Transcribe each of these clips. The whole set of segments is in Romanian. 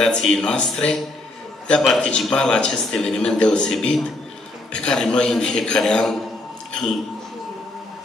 invitației noastre de a participa la acest eveniment deosebit pe care noi în fiecare an îl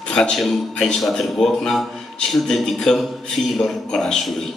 facem aici la Târgu Ocna și îl dedicăm fiilor orașului.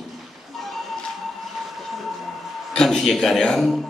Ca în fiecare an,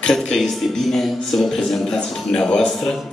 cred că este bine să vă prezentați dumneavoastră,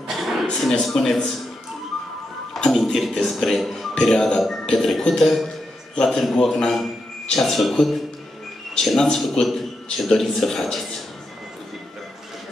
să ne spuneți amintiri despre perioada petrecută la Târgu Ocna, ce ați făcut, ce n-ați făcut, ce doriți să faceți.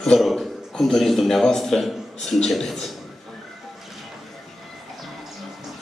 Vă rog, cum doriți dumneavoastră să începeți?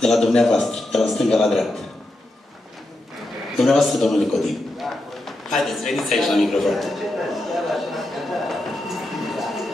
De la dumneavoastră, de la stânga la dreapta. Dumneavoastră, domnule Codim. Haideți, veniți aici la microfon.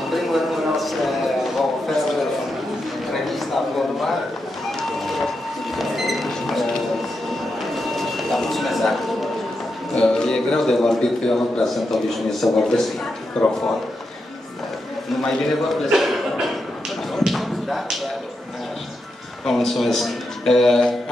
În primul rând vreau să vă ofer revista Vorba. Da, mulțumesc, da. E greu de vorbit, că eu nu prea sunt obișnuit să vorbesc în microfon. Nu mai bine vorbesc. Da? Vă mulțumesc.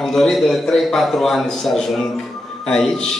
Am dorit de 3-4 ani să ajung aici.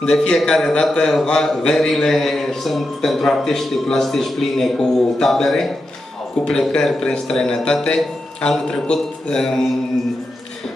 De fiecare dată verile sunt pentru artiștii plastici pline cu tabere, cu plecări prin străinătate. Anul trecut um,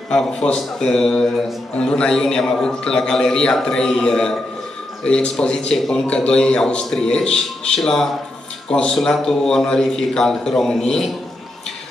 am fost, uh, în luna iunie am avut la Galeria 3 uh, expoziție cu încă doi austrieci și la Consulatul Onorific al României,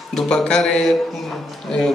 după care uh,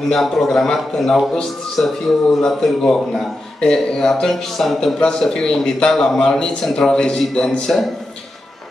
mi-am programat în august să fiu la Târgu Ocna. E, atunci s-a întâmplat să fiu invitat la Malniț într-o rezidență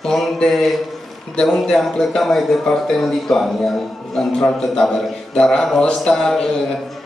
unde, de unde am plecat mai departe în Lituania, într-o altă tabără. Dar anul ăsta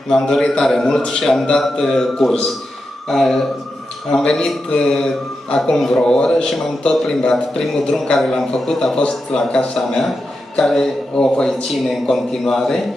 mi-am dorit tare mult și am dat curs. Am venit acum vreo oră și m-am tot plimbat. Primul drum care l-am făcut a fost la casa mea, care o voi ține în continuare.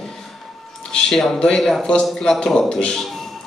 Și al doilea a fost la Trotuș.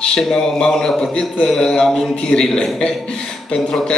Și m-au năpădit amintirile, pentru că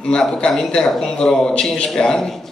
mi-aduc aminte, acum vreo 15 ani,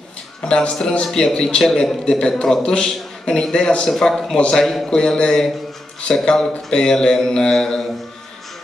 mi-am strâns pietricele de pe Trotuș în ideea să fac mozaic cu ele, să calc pe ele în,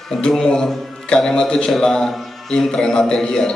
în drumul care mă duce la intră în atelier.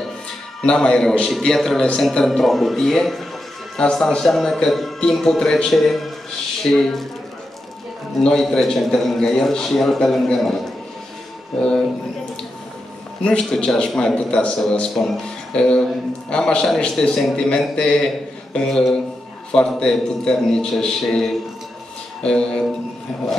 N-am mai reușit. Pietrele sunt într-o cutie. Asta înseamnă că timpul trece și noi trecem pe lângă el și el pe lângă noi. Nu știu ce aș mai putea să vă spun. Am așa niște sentimente foarte puternice și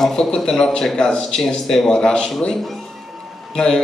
am făcut în orice caz cinste orașului.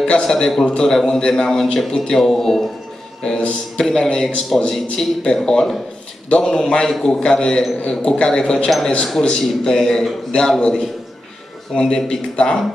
Casa de Cultură unde mi-am început eu primele expoziții pe hol. Domnul Maicu care, cu care făceam excursii pe dealuri unde pictam.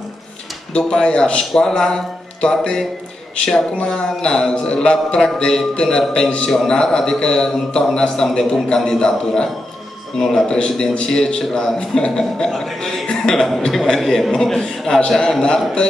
După aia școala, toate și acum, na, la prag de tânăr pensionar, adică în toamna asta îmi depun candidatura, nu la președinție, ci la, la primărie, nu? Așa, în artă.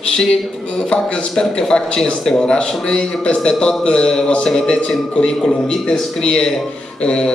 Și fac, sper că fac cinste orașului. Peste tot o să vedeți în curriculum vitae, scrie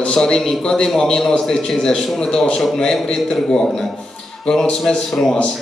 Sorin Nicodim, 1951, 28 noiembrie, Târgu Ocna. Vă mulțumesc frumos!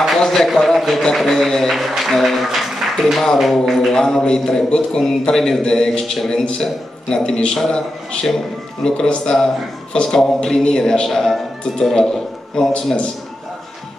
Am fost decorat de către primarul anului trecut cu un premiu de excelență la Timișoara și lucrul ăsta a fost ca o împlinire așa tuturor. Vă mulțumesc!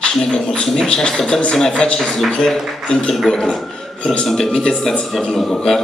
Și noi vă mulțumim și așteptăm să mai faceți lucrări în Târgu Ocna. Vă rog să-mi permiteți, dați să vă pun o cocar.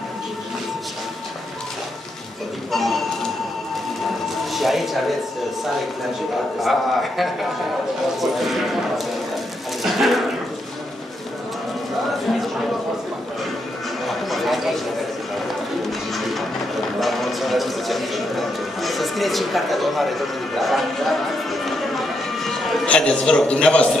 vă rog, dumneavoastră.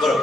Vă rog.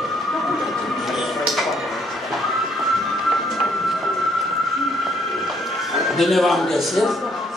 Bine v-am găsit.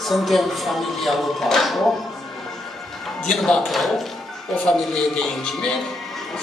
Suntem familia lui Pașo, din Bacău, o familie de ingineri,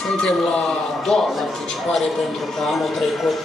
suntem la a doua participare pentru că anul trecut,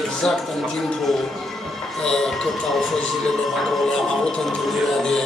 exact în timpul uh, cât au fost zilele Macroului, am avut întâlnirea de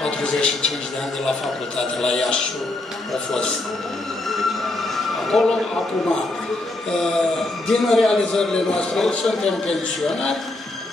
45 de ani de la facultate, la Iași, a fost acolo. Acum, uh, din realizările noastre, suntem pensionari,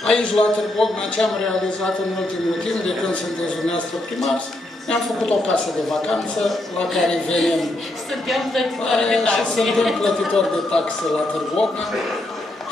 Aici, la Târgogna, ce am realizat în ultimul timp, de când sunteți dumneavoastră primar, ne-am făcut o casă de vacanță la care venim. Suntem plătitori de taxe. Suntem plătitori de taxe la Târgogna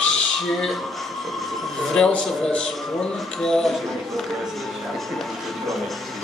și vreau să vă spun că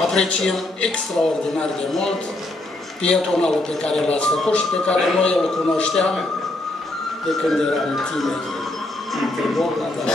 apreciem extraordinar de mult pietonalul pe care l-ați făcut și pe care noi îl cunoșteam de când eram tineri. Târgogna, dar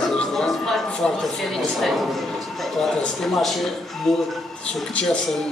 60 de ani, foarte frumos. Toată stima și mult succes în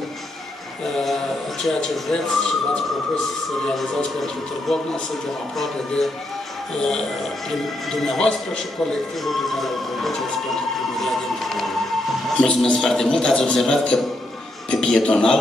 uh, ceea ce vreți și v-ați propus să realizați pentru Târgogna. Suntem aproape de uh, prim, dumneavoastră și colectivul pe care îl conduceți pentru primăria din Târgogna. Mulțumesc foarte mult. Ați observat că pe pietonal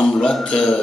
am luat uh,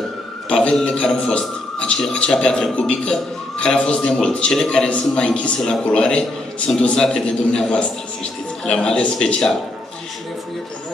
pavelele care au fost. Acea, acea piatră cubică care a fost de mult. Cele care sunt mai închise la culoare sunt uzate de dumneavoastră, să știți. Le-am ales special.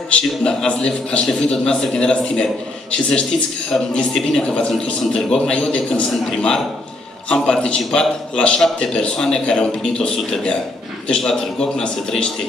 Și da, ați lef, aș lefuit-o dumneavoastră când erați tineri. Și să știți că este bine că v-ați întors în Târgogna. Eu, de când sunt primar, am participat la șapte persoane care au împlinit 100 de ani. Deci la Târgogna se trăiește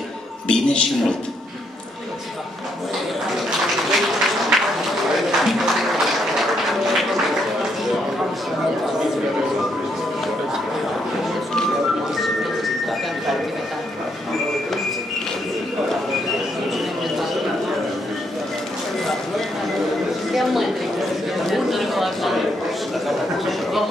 bine și mult.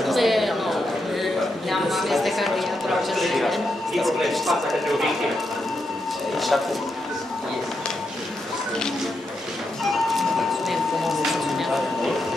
Scuze, nu. Ne-am amestecat din procesele. fața către obiectiv. Și acum. Mulțumim frumos, mulțumim.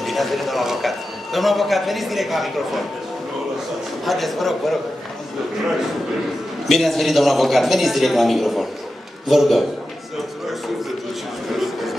Bine ați venit, domnul avocat. Domnul avocat, veniți direct la microfon. Haideți, vă rog, vă rog. Bine ați venit, domnul avocat. Veniți direct la microfon. Vă rugăm.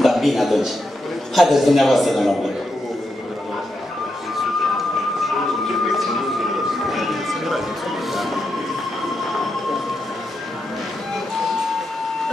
Da, bine atunci. Haideți dumneavoastră, domnul avocat.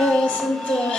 Uh, Sunt uh,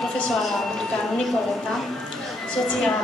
profesoara Ducanu Nicoleta, soția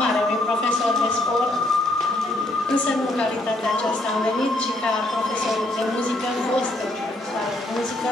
marelui profesor de sport, însă nu în calitatea aceasta am venit, ci ca profesor de muzică, fostă profesoară de muzică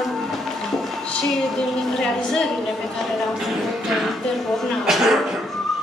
și din realizările pe care le-am făcut în Târgovna,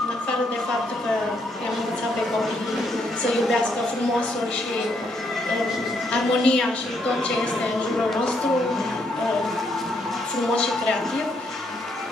în afară de faptul că i-am învățat pe copii să iubească frumosul și uh, armonia și tot ce este în jurul nostru, uh, frumos și creativ.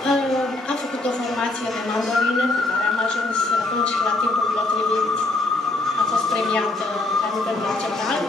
Uh, am făcut o formație de mandolină cu care am ajuns atunci la timpul potrivit. A fost premiată la nivel național,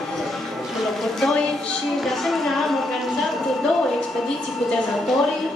cu locul 2 și de asemenea am organizat două expediții cu dezătorii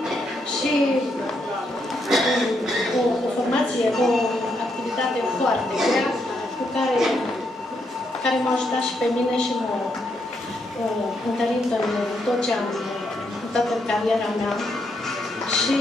și um, o, o formație, o activitate foarte grea cu care, care m-a ajutat și pe mine și m-a uh, întărit în tot ce am, în toată cariera mea. Și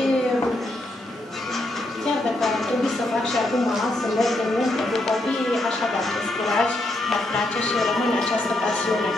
chiar dacă ar trebui să fac și acum să merg în muncă cu copiii, așa da, curaj, mă place și rămâne această pasiune.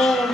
Uh,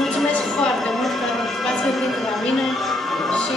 Mulțumesc foarte mult că v-ați venit la mine și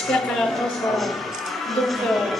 sper că o să duc uh,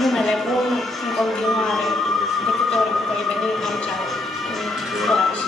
numele bun în continuare de câte ori voi veni aici în oraș.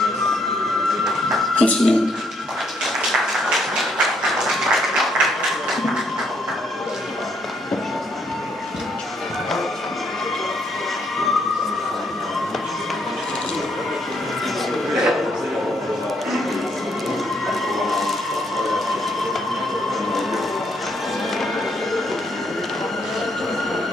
Mulțumim.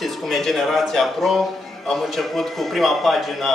Știți cum e generația pro, am început cu prima pagină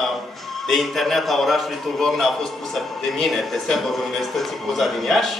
de internet a orașului Tulgorna a fost pusă de mine pe serverul Universității Cuza din Iași.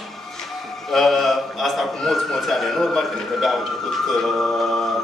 Uh, asta cu mulți, mulți ani în urmă, când abia au început uh,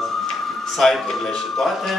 site-urile și toate.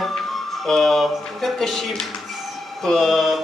Uh, cred că și uh,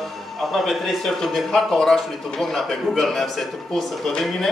aproape trei sferturi din harta orașului Turgomna pe Google Maps e pusă tot de mine.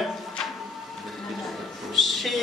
Și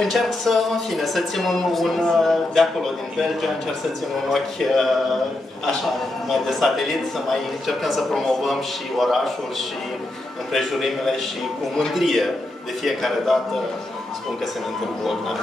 încerc să, în fine, să țin un, un de acolo, din Belgia, încerc să țin un ochi uh, așa, mai de satelit, să mai încercăm să promovăm și orașul și împrejurimile și cu mândrie de fiecare dată spun că se ne întâmplă Bogdan.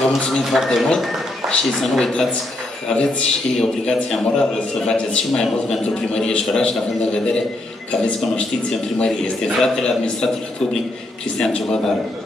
Vă mulțumim foarte mult și să nu uitați aveți și obligația morală să faceți și mai mult pentru primărie și oraș, având în vedere că aveți cunoștințe în primărie. Este fratele administratorului public Cristian Ciobadaru.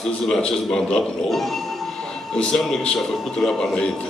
Astăzi, în acest mandat nou, înseamnă că și-a făcut treaba înainte.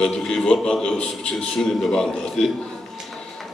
Pentru că e vorba de o succesiune de mandate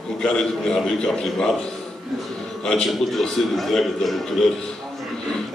în care dumneavoastră, ca primar, a început o serie întreagă de lucrări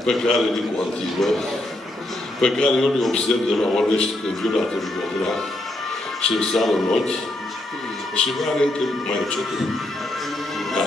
pe care le continuă, pe care eu le observ de la Onești când viu la Târgovra și în sală în ochi și mai are încă mai încet. Da.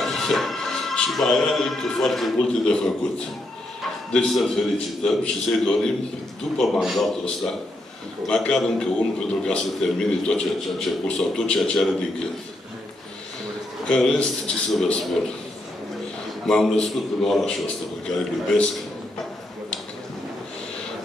și mai are încă foarte multe de făcut. Deci să-l felicităm și să-i dorim, după mandatul ăsta, măcar încă unul pentru ca să termine tot ceea ce a început sau tot ceea ce are din gând. Că în rest, ce să vă spun? M-am născut în orașul ăsta pe care îl iubesc.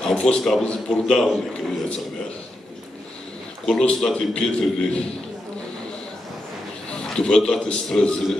Am fost ca purdalnic în viața mea. Cunosc toate pietrele, după toate străzile,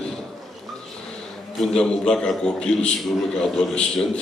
unde am umblat ca copil și nu ca adolescent,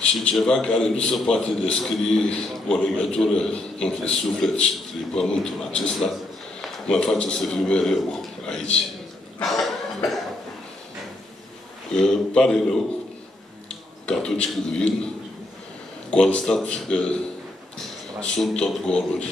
și ceva care nu se poate descrie o legătură între suflet și între pământul acesta, mă face să fiu mereu aici. Îmi pare rău că atunci când vin, constat că sunt tot goluri.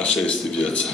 Așa este viața.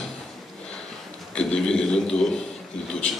Când devine rândul, ne ducem.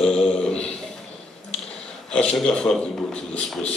Uh, Aș avea foarte mult de spus.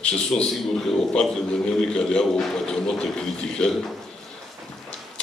Și sunt sigur că o parte din ele care au o, poate o notă critică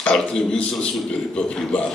ar trebui să-l supere pe primar.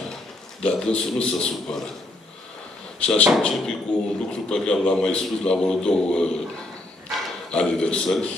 Dar dânsul nu se supără. Și aș începe cu un lucru pe care l-am mai spus la vreo două uh, aniversări,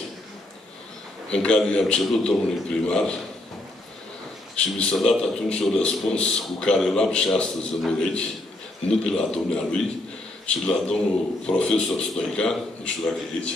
în care i-am cerut domnului primar și mi s-a dat atunci un răspuns cu care l-am și astăzi în urechi, nu de la dumnealui, și la domnul profesor Stoica, nu știu dacă e aici,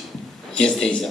Este aici.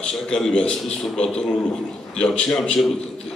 așa, care mi-a spus următorul lucru. Eu ce am cerut întâi?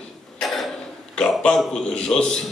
Ca parcul de jos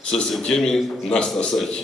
să se cheme Nastasaki.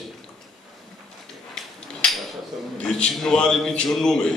Deci nu are niciun nume.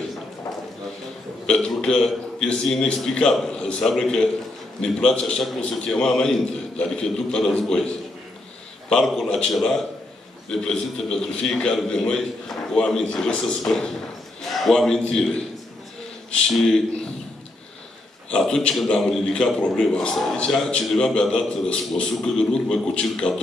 Pentru că este inexplicabil. Înseamnă că ne place așa cum se chema înainte, adică după război. Parcul acela reprezintă pentru fiecare de noi o amintire, să spun, o amintire. Și atunci când am ridicat problema asta aici, cineva mi-a dat răspunsul că în urmă cu circa 2-3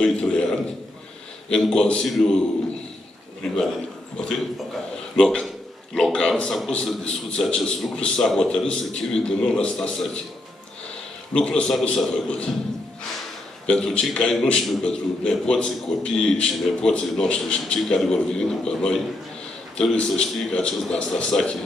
ani, în Consiliul Primăriei, poate? Local. Local s-a pus în discuție acest lucru și s-a hotărât să chirii din nou la Stasache. Lucrul ăsta nu s-a făcut. Pentru cei care nu știu, pentru nepoții, copiii și nepoții noștri și cei care vor veni după noi, trebuie să știe că acest Nastasache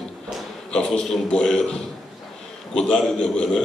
a fost un boier cu dare de mână,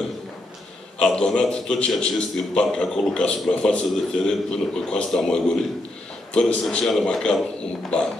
a donat tot ceea ce este în parc acolo ca suprafață de teren până pe coasta Măgurii, fără să ceară măcar un ban.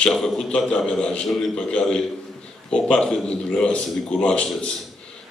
Și a făcut toate amenajările pe care o parte din dumneavoastră le cunoașteți.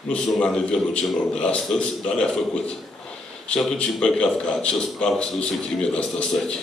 Nu sunt la nivelul celor de astăzi, dar le-a făcut. Și atunci e păcat ca acest parc să nu se chimie la Stasache.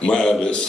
Mai ales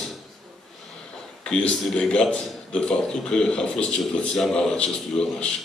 că este legat de faptul că a fost cetățean al acestui oraș.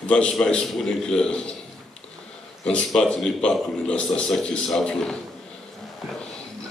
V-aș mai spune că în spatele parcului la Stasache se află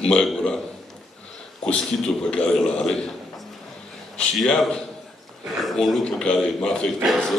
Măgura, cu schitul pe care îl are și iar un lucru care mă afectează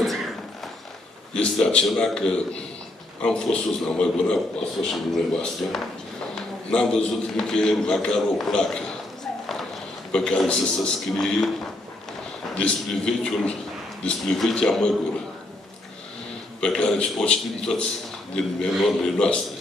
este acela că am fost sus la Măgura, a fost și dumneavoastră, n-am văzut nicăieri măcar o placă pe care să se scrie despre vechiul, despre vechea măgură, pe care o știm toți din memorile noastre.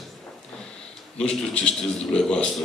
Nu știu ce știți dumneavoastră,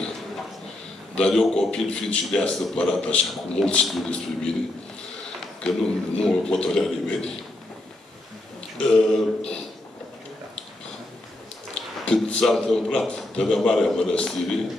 dar eu copil fiind și de asta părat așa cum mulți știu despre mine, că nu, nu mă potorea nimeni. Uh, când s-a întâmplat dărâmarea mănăstirii,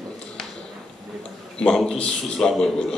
m-am dus sus la Măgura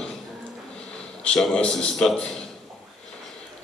și am asistat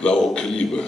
la o climă.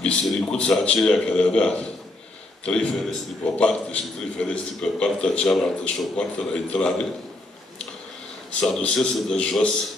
Bisericuța aceea care avea trei ferestri pe o parte și trei ferestri pe partea cealaltă și o parte la intrare, s-a dusese de jos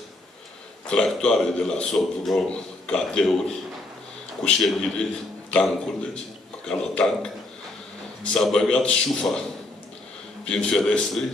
tractoare de la Soprom, cadeuri, cu ședire, tancuri, deci, ca la tank, s-a băgat șufa prin ferestri,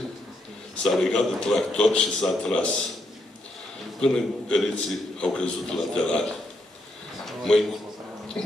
s-a legat de tractor și s-a tras. Până pereții au căzut laterali. Măi,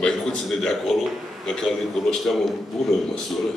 măicuțele de acolo, pe care le cunoșteam în bună măsură,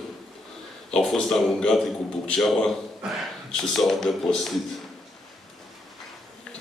au fost alungate cu bucceaua și s-au depostit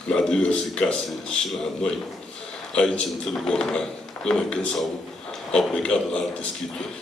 la diverse case și la noi, aici în Târgovna, până când s-au au plecat la alte schituri.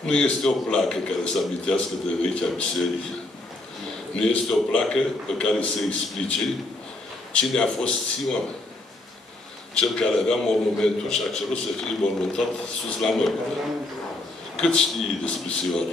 Nu este o placă care să amintească de vechea biserică. Nu este o placă pe care să explice cine a fost Sion. Cel care avea monumentul și a cerut să fie mormântat sus la măgură. Cât știi despre Sion?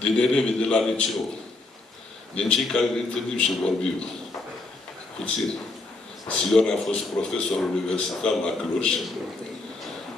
Din elevii de la liceu. Din cei care ne întâlnim și vorbim. Puțin. Sion a fost profesor universitar la Cluj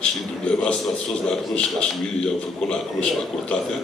și dumneavoastră ați fost la Cluj, ca și mine, i-am făcut la Cluj facultatea.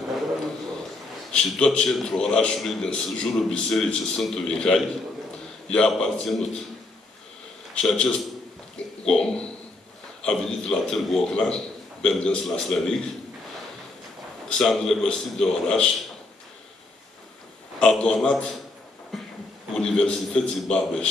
Și tot centrul orașului, din jurul Bisericii Sfântul Mihai, i-a aparținut. Și acest om a venit la Târgu Ocna, mergând la Slănic, s-a îndrăgostit de oraș, a donat Universității Babeș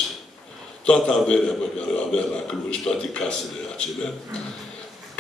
toată averea pe care o avea la Cluj, toate casele acelea,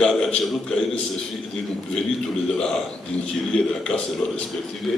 care a cerut ca ele să fie, din veniturile de la, din chirierea caselor respective,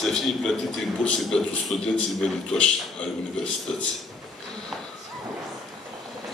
să fie plătite în burse pentru studenții meritoși ai universității.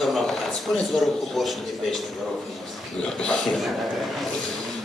Domnul avocat, spuneți, vă rog, cu boșul de pește, vă rog frumos. Da.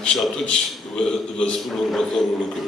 și atunci vă, vă spun următorul lucru.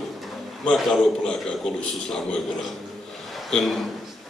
Măcar o placă acolo sus la Măgura. În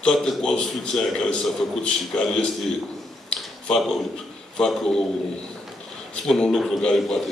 toată construcția care s-a făcut și care este, fac o, fac o, spun un lucru care poate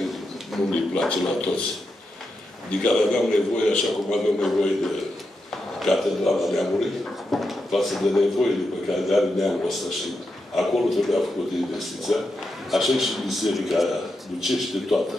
nu ne place la toți. din care aveam nevoie, așa cum avem nevoie de Catedrala Neamului, față de nevoile pe care le are neamul ăsta și acolo trebuia făcută investiția, așa și biserica aia ducește toată,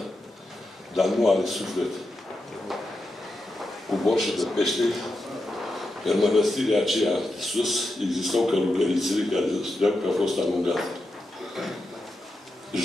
dar nu are suflet. Cu borșul de pește, în mănăstirea aceea sus existau călugărițele care spuneau că a fost alungată.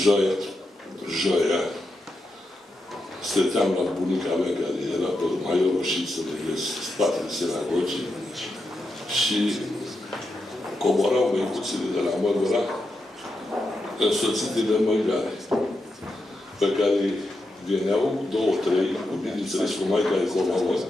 Joia, joia, stăteam la bunica mea care era pe mai roșit să vedeți spatele sinagogii și coborau măicuțele de la Măgura însoțite de măgare pe care veneau două, trei, cu bineînțeles cu mai care comandă,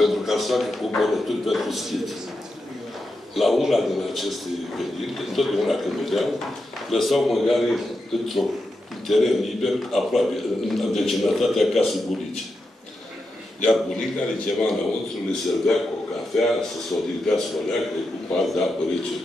pentru ca să facă cumpărături pentru schid. La una din aceste veniri, întotdeauna când vedeam, lăsau măgare într-o teren liber, aproape, în vecinătatea casei bunice. Iar bunica le chema înăuntru, le servea cu o cafea, să se odihnească o leacă, cu par de apă rece.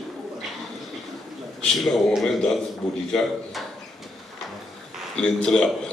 Și la un moment dat, bunica le întreabă,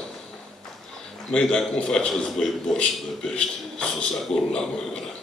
Măi, dar cum faceți voi borș de pește sus acolo la Măgura?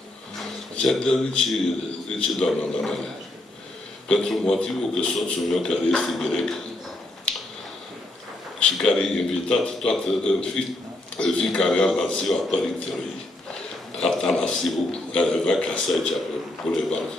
Zicea, de ce, de ce doamna Danare? Pentru motivul că soțul meu, care este grec, și care e invitat toată în, fi, în fiecare an la ziua părintelui Atanasiu, care avea casa aici pe Bulevard,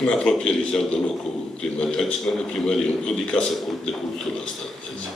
în apropiere chiar de locul primăriei, aici lângă primărie, în casă de cultură asta. Deci.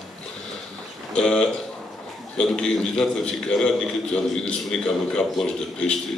Uh, pentru că e invitat în fiecare an, de câte ori vine, spune că a mâncat borș de pește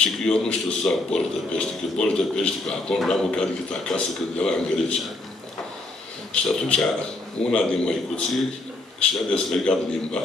și că eu nu știu să fac borș de pește, că borș de pește, că acolo n-am mâncat decât acasă când era în Grecia. Și atunci una din măicuții și-a deslegat limba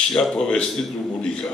și a povestit lui bunica.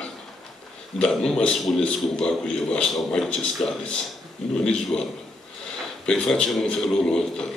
Dar nu mă spuneți cumva cu Eva sau mai ce scariți. Nu, nici vorbă. Păi facem în felul următor.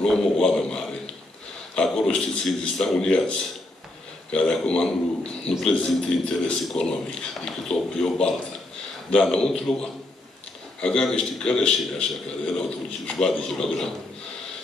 Luăm o oală mare. Acolo știți, exista un iaț care acum nu, nu prezintă interes economic, decât o, e o baltă. Dar înăuntru avea niște cărășini așa, care erau de un jumătate de kilogram.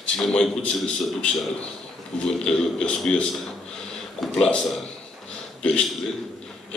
Ține măicuțele să duc și pescuiesc cu plasa peștele,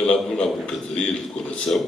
îl adun la bucătărie, îl curățăm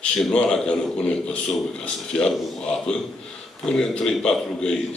și în oara care o punem pe sobă ca să fiarbă cu apă, punem 3-4 găini.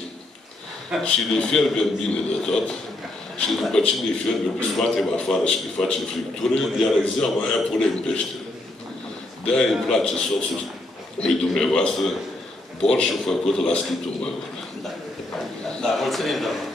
Și le fierbem bine de tot și după ce le fierbem, le scoatem afară și le facem friptură, iar exeama aia punem pește. De-aia îmi place soțul lui dumneavoastră borșul făcut la Schitul Măgura. Da. Da, mulțumim, domnul.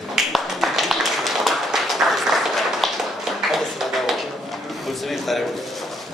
Haideți să vă dau Mulțumim tare mult.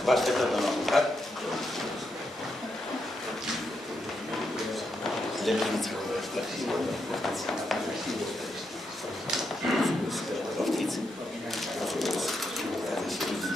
Vă așteptăm, domnul avocat. Le primiți cu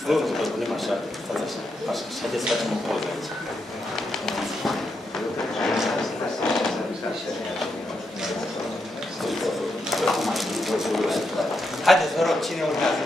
Vă rog, vă punem așa, stați așa, așa, haideți să facem o poză aici. Haideți, vă rog, cine urmează?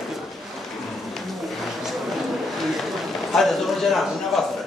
Haideți, domnul general, dumneavoastră.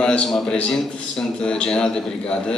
Am onoarea să mă prezint. Sunt general de brigadă,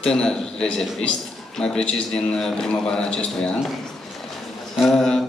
tânăr rezervist, mai precis din primăvara acestui an.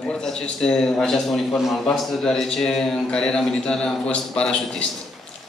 Port aceste, această uniformă albastră deoarece în cariera militară am fost parașutist.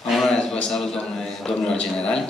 Am onoarea să vă salut, domnule, domnilor generali.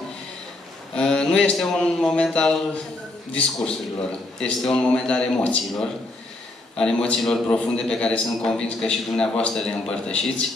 Nu este un moment al discursurilor, este un moment al emoțiilor, al emoțiilor profunde pe care sunt convins că și dumneavoastră le împărtășiți.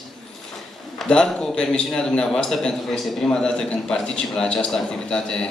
Dar cu permisiunea dumneavoastră, pentru că este prima dată când particip la această activitate,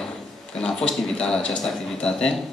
când am fost invitat la această activitate,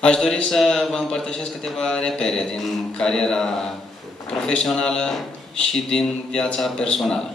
aș dori să vă împărtășesc câteva repere din cariera profesională și din viața personală.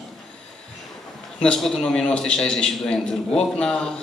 Născut în 1962 în Târgu Ocna,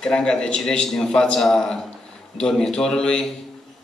creanga de cireși din fața dormitorului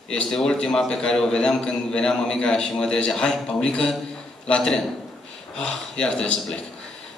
este ultima pe care o vedeam când venea mămica și mă trezea. Hai, Paulică, la tren. Ah, iar trebuie să plec.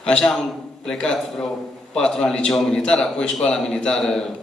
Așa am plecat vreo patru ani liceu militar, apoi școala militară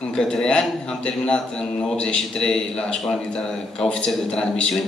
încă trei ani. Am terminat în 83 la școala militară ca ofițer de transmisiuni.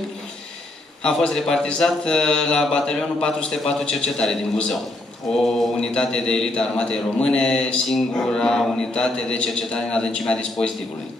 Am fost repartizat uh, la batalionul 404 cercetare din Buzău. o unitate de elită a armatei române, singura unitate de cercetare în adâncimea dispozitivului.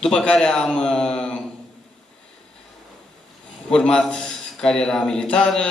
După care am uh, urmat cariera militară,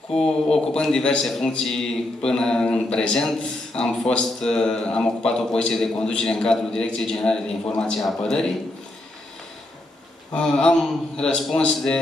cu ocupând diverse funcții până în prezent. Am, fost, uh, am ocupat o poziție de conducere în cadrul Direcției Generale de Informație a Apărării. Uh, am răspuns de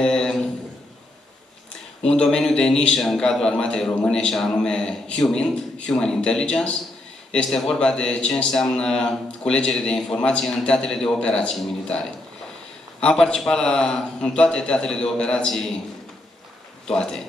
un domeniu de nișă în cadrul armatei române și anume HUMINT, Human Intelligence. Este vorba de ce înseamnă culegere de informații în teatrele de operații militare. Am participat la, în toate teatrele de operații, toate,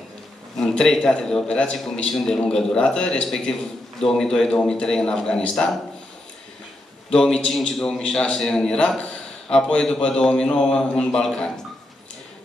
în trei teatre de operații cu misiuni de lungă durată, respectiv 2002-2003 în Afganistan, 2005-2006 în Irak, apoi după 2009 în Balcani.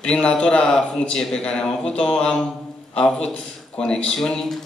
Prin natura funcției pe care am avut-o, am avut conexiuni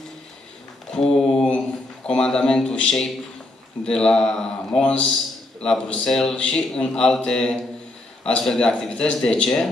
cu comandamentul SHAPE de la Mons, la Bruxelles și în alte astfel de activități. De ce?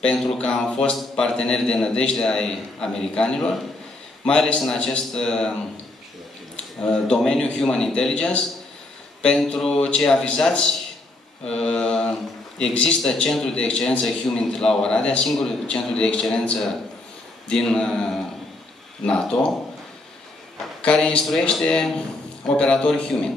Pentru că am fost parteneri de nădejde ai americanilor, mai ales în acest uh, uh domeniu Human Intelligence. Pentru cei avizați, uh, există Centrul de Excelență Human la Oradea, singurul centru de excelență din uh, NATO, care instruiește operatori Human.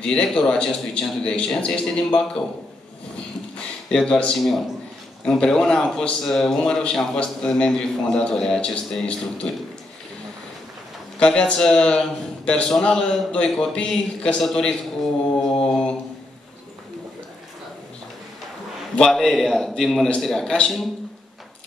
Directorul acestui centru de excelență este din Bacău. Eduard Simion. Împreună am pus uh, umărul și am fost membri fondatori ai acestei structuri. Ca viață personală, doi copii, căsătorit cu Valeria din Mănăstirea Cașin,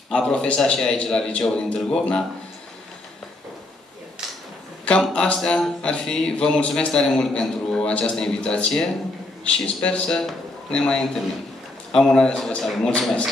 a profesat și aici la liceul din Târgovna. Cam astea ar fi. Vă mulțumesc tare mult pentru această invitație și sper să ne mai întâlnim. Am onoarea să vă salut. Mulțumesc!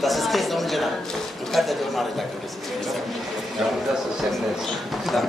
Dar să scrieți, domnul general, în cartea de urmare, dacă vreți să scrieți. Am putea să semnez. Da.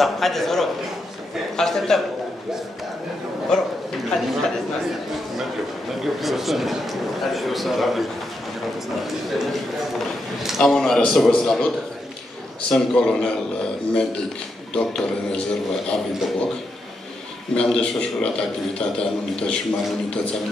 Da, haideți, vă rog. Așteptăm. Vă rog, haideți, haideți. Am onoarea să vă salut. Sunt colonel uh, medic, doctor în rezervă Avi Boboc. Mi-am desfășurat activitatea în unități și mai unități în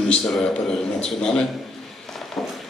Ministerul Apărării Naționale.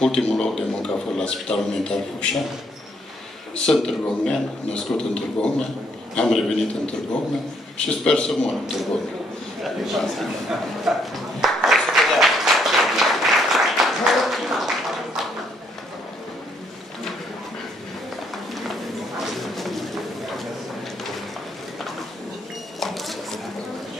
Ultimul loc de muncă a fost la Spitalul Militar Focșa. Sunt târgovnean, născut în Târgovne, am revenit în Târgovne și sper să mor în Târgovne.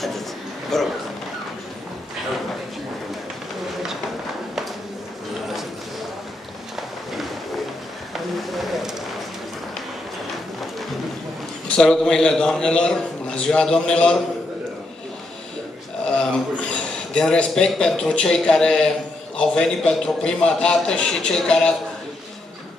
Haideți, vă rog. Salut mâinile doamnelor, bună ziua domnilor. Din respect pentru cei care au venit pentru prima dată și cei care ați,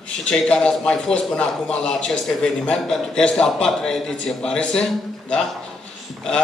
și cei care ați mai fost până acum la acest eveniment, pentru că este al patra ediție, pare să, da?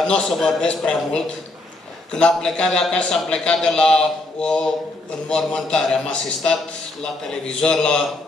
Nu o să vorbesc prea mult. Când am plecat de acasă, am plecat de la o înmormântare. Am asistat la televizor la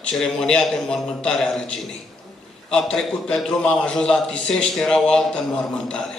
ceremonia de înmormântare a reginei. Am trecut pe drum, am ajuns la Tisești, era o altă înmormântare.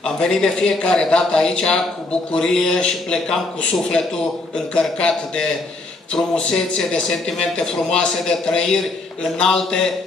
Am venit de fiecare dată aici cu bucurie și plecam cu sufletul încărcat de frumusețe, de sentimente frumoase, de trăiri înalte,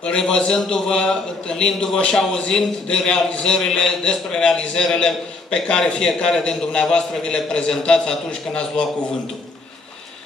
revăzându-vă, întâlnindu-vă și auzind de realizările, despre realizările pe care fiecare din dumneavoastră vi le prezentați atunci când ați luat cuvântul.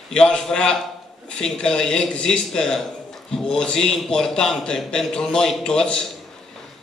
Eu aș vrea, fiindcă există o zi importantă pentru noi toți,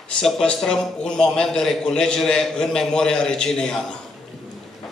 să păstrăm un moment de reculegere în memoria reginei Ana.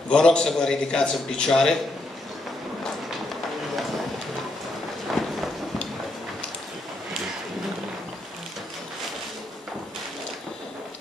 Vă rog să vă ridicați în picioare.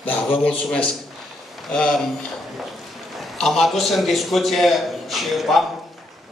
Da, vă mulțumesc. Um, am adus în discuție și am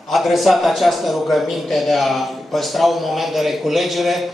adresat această rugăminte de a păstra un moment de reculegere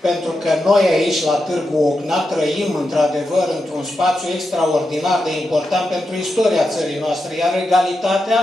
pentru că noi aici, la Târgu Ogna, trăim într-adevăr într-un spațiu extraordinar de important pentru istoria țării noastre, iar egalitatea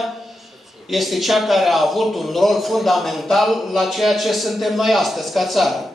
este cea care a avut un rol fundamental la ceea ce suntem noi astăzi, ca țară.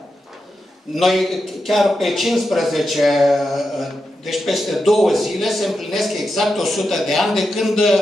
Noi chiar pe 15, deci peste două zile, se împlinesc exact 100 de ani de când uh,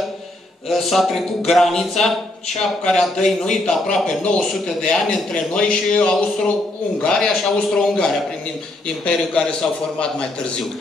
s-a trecut granița cea care a dăinuit aproape 900 de ani între noi și Austro-Ungaria și Austro-Ungaria, prin imperiul care s-au format mai târziu.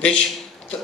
Deci,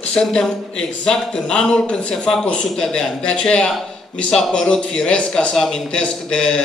suntem exact în anul când se fac 100 de ani. De aceea mi s-a părut firesc ca să amintesc de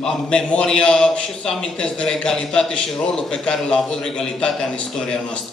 am memoria și să amintesc de regalitate și rolul pe care l-a avut regalitatea în istoria noastră.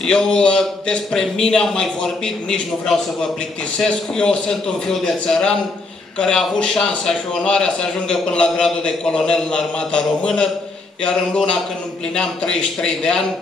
Eu uh, despre mine am mai vorbit, nici nu vreau să vă plictisesc. Eu sunt un fiu de țăran care a avut șansa și onoarea să ajungă până la gradul de colonel în armata română, iar în luna când împlineam 33 de ani,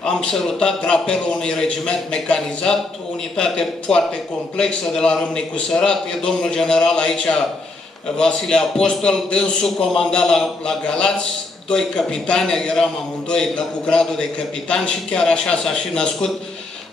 am sărutat drapelul unui regiment mecanizat, o unitate foarte complexă de la Râmnicu Sărat. E domnul general aici, Vasile Apostol, dânsul comanda la, la Galați, doi capitani, eram amândoi cu gradul de capitan și chiar așa s-a și născut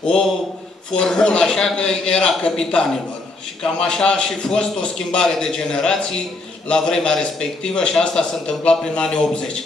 o formulă așa că era capitanilor. Și cam așa a și fost o schimbare de generații la vremea respectivă și asta s-a întâmplat prin anii 80.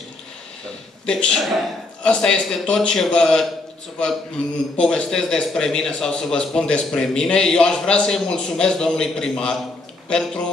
Deci, asta este tot ce vă, să vă povestesc despre mine sau să vă spun despre mine. Eu aș vrea să-i mulțumesc domnului primar, pentru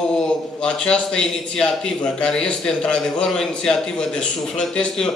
această inițiativă, care este într-adevăr o inițiativă de suflet, este o,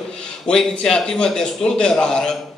o inițiativă destul de rară.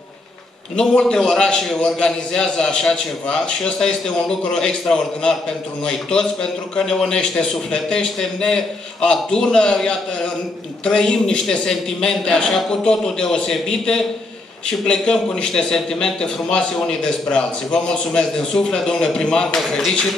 Nu multe orașe organizează așa ceva și ăsta este un lucru extraordinar pentru noi toți, pentru că ne unește, sufletește, ne adună, iată, trăim niște sentimente așa cu totul deosebite și plecăm cu niște sentimente frumoase unii despre alții. Vă mulțumesc din suflet, domnule primar, vă felicit.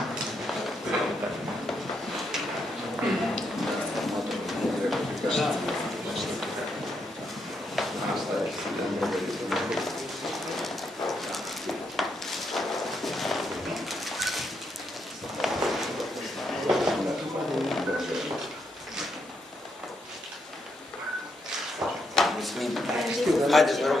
Haideți, vă rog.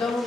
Domnul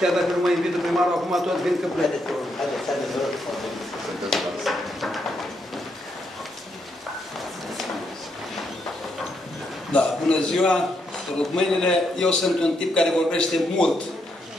Chiar dacă nu mă invită primarul, acum toți vin că plec. Haideți, haideți, vă rog. Da, bună ziua, rup mâinile. Eu sunt un tip care vorbește mult,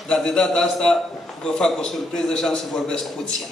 dar de data asta vă fac o surpriză și am să vorbesc puțin.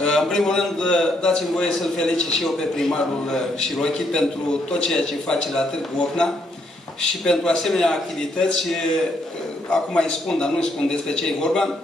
Uh, în primul rând, uh, dați-mi voie să-l felicit și eu pe primarul uh, Șirochi pentru tot ceea ce face la Târgu Ocna și pentru asemenea activități, acum îi spun, dar nu îi spun despre ce e vorba,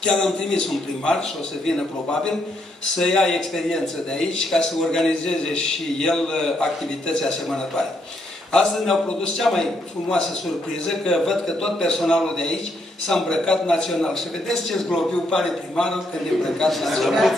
chiar am trimis un primar și o să vină probabil să ia experiență de aici ca să organizeze și el activități asemănătoare. Astăzi mi-au produs cea mai frumoasă surpriză că văd că tot personalul de aici s-a îmbrăcat național. Și vedeți ce zglobiu pare primarul când e îmbrăcat național.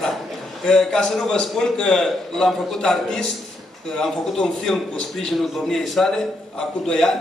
Da. Ca să nu vă spun că l-am făcut artist, am făcut un film cu sprijinul domniei sale, acum 2 ani,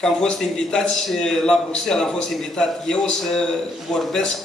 că am fost invitați la Bruxelles, am fost invitat eu să vorbesc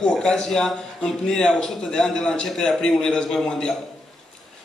cu ocazia împlinirea 100 de ani de la începerea primului război mondial.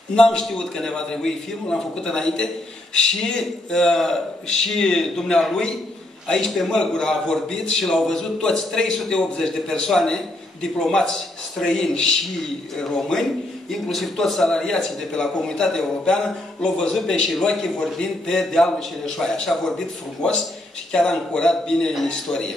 N-am știut că ne va trebui filmul, l-am făcut înainte și, uh, și dumnealui aici pe Măgura a vorbit și l-au văzut toți 380 de persoane, diplomați străini și români, inclusiv toți salariații de pe la comunitatea europeană, l-au văzut pe Șiloche vorbind pe dealul Celeșoaia. Așa a vorbit frumos și chiar a încurat bine în istorie.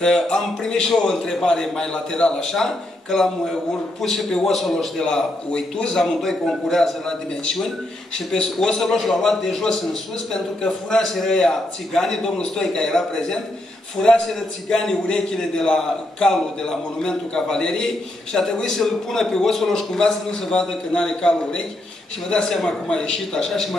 Uh, am primit și o întrebare mai lateral așa, că l-am uh, pus și pe Osoloș de la Uituz, amândoi concurează la dimensiuni și pe Osoloș l-au luat de jos în sus pentru că furaseră ăia țiganii, domnul Stoica era prezent, furaseră țiganii urechile de la calul, de la monumentul Cavaleriei și a trebuit să-l pună pe Osoloș cumva să nu se vadă că nu are calul urechi Și vă dați seama cum a ieșit așa și mă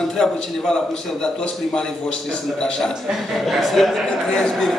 întreabă cineva la Bruxelles, dar toți primarii voștri sunt așa. Înseamnă că trăiesc bine.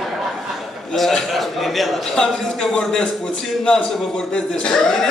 Am zis că vorbesc puțin, n-am să vă vorbesc despre mine.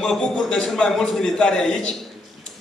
Mă bucur că sunt mai mulți militari aici.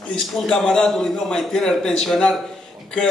Îi spun camaradului meu mai tânăr, pensionar, că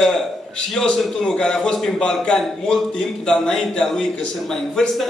și eu sunt unul care a fost prin Balcani mult timp, dar înaintea lui că sunt mai în vârstă,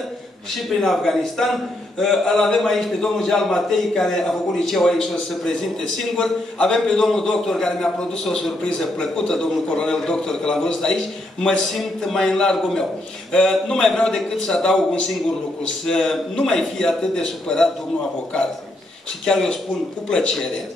și prin Afganistan. Uh, îl avem aici pe domnul Geal Matei, care a făcut liceu aici să se prezinte singur. Avem pe domnul doctor, care mi-a produs o surpriză plăcută, domnul coronel doctor, că l-am văzut aici. Mă simt mai în largul meu. Uh, nu mai vreau decât să adaug un singur lucru. Să nu mai fie atât de supărat domnul avocat. Și chiar eu spun cu plăcere.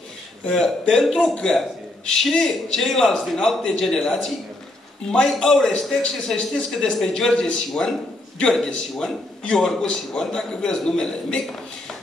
Uh, pentru că și ceilalți din alte generații mai au respect și să știți că despre George Sion, Gheorghe Sion, Iorgu Sion, dacă vreți numele mic,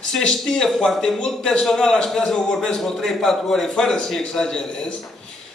se știe foarte mult. Personal aș putea să vă vorbesc vreo 3-4 ore fără să exagerez.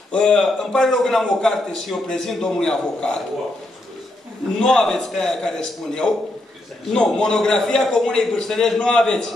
Uh, îmi pare rău că n-am o carte să o prezint domnului avocat. Nu aveți pe aia care spun eu. Nu, monografia Comunei Bârstănești nu aveți.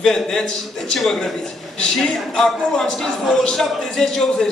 Vedeți? De ce vă grăbiți? Și acolo am scris vreo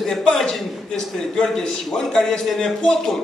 70-80 de pagini despre Gheorghe Sion, care este nepotul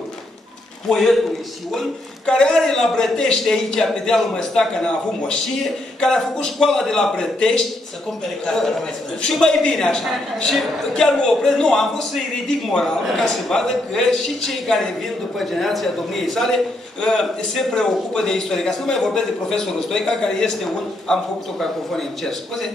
poetului Sion, care are la Brătești aici, pe dealul Măstacă, n-a avut moșie, care a făcut școala de la Brătești. Să cumpere cartea, nu mai spune. Și mai bine așa. și chiar mă opresc. Nu, am vrut să-i ridic moral, ca să vadă că și cei care vin după generația domniei sale uh, se preocupă de istorie. Ca să nu mai vorbesc de profesorul Stoica, care este un... Am făcut o cacofonie, îmi cer scuze,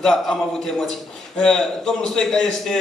da, am avut emoții. Uh, domnul Stoica este,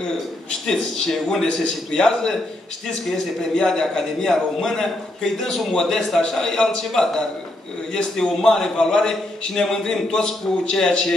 uh, știți ce, unde se situează, știți că este premiat de Academia Română, că e dânsul modest așa, e altceva, dar uh, este o mare valoare și ne mândrim toți cu ceea ce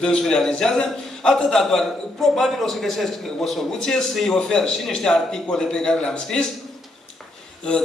dânsul realizează. Atâta doar, probabil o să găsesc o soluție, să-i ofer și niște articole pe care le-am scris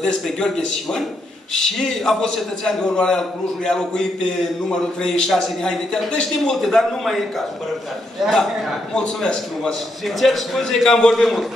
despre Gheorghe Sion, și a fost cetățean de onoare al Clujului, a locuit pe numărul 36 Mihai Viteanu. Deci știm multe, dar nu mai e cazul. Da, mulțumesc frumos. Sincer, scuze că am vorbit mult.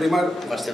Primar,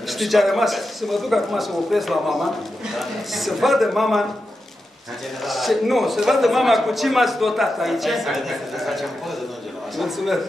știți ce a rămas? Să mă duc acum să opresc la mama, să vadă mama se, nu, să vadă mama cu ce m-ați dotat aici. Mulțumesc.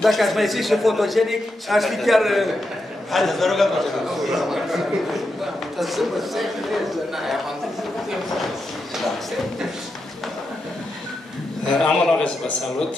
Dacă aș mai fi și fotogenic, aș fi chiar... Uh, Haideți, vă rugăm. Am onoare să vă salut.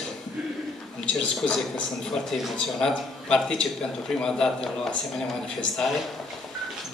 Îmi cer scuze că sunt foarte emoționat. Particip pentru prima dată la o asemenea manifestare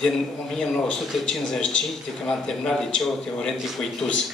din 1955, de când am terminat liceul teoretic Uituz.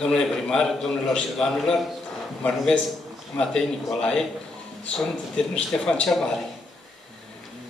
Domnule primar, domnilor și doamnelor, mă numesc Matei Nicolae, sunt din Ștefan cel Mare.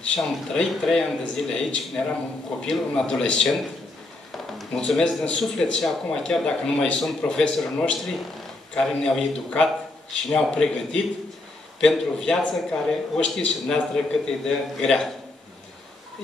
Și am trăit trei ani de zile aici, când eram un copil, un adolescent. Mulțumesc din suflet și acum, chiar dacă nu mai sunt profesorii noștri, care ne-au educat și ne-au pregătit pentru viață care o știți și dumneavoastră cât e de grea.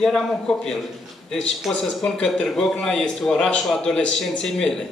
Eram un copil. Deci pot să spun că Târgocna este orașul adolescenței mele.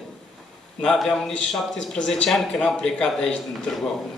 N-aveam nici 17 ani când am plecat de aici din Târgocna.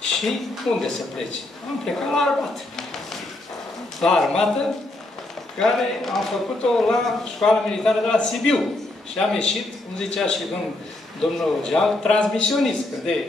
Și unde să pleci? Am plecat la armată. La armată, care am făcut-o la școala militară de la Sibiu. Și am ieșit, cum zicea și domn, domnul Geal, transmisionist. De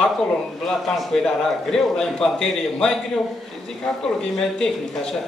acolo, la tancul era greu, la infanterie mai greu. Zic acolo, că e mai tehnic, așa.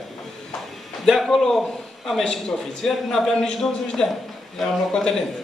De acolo am ieșit ofițer, nu aveam nici 20 de ani. Eram locotenent.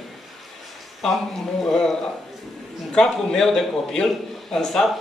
Am, uh, în capul meu de copil, în stat,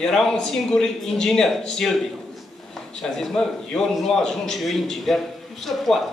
era un singur inginer, Silviu. Și am zis, mă, eu nu ajung și eu inginer, nu se poate.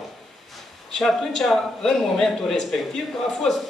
Și atunci, în momentul respectiv, a fost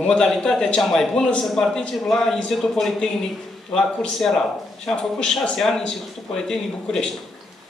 modalitatea cea mai bună să particip la Institutul Politehnic, la curs seral. Și am făcut șase ani în Institutul Politehnic București.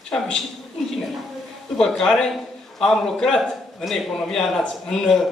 Și am ieșit inginer. După care am lucrat în economia în uh,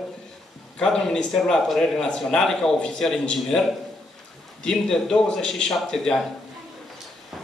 cadrul Ministerului Apărării Naționale ca ofițer inginer timp de 27 de ani.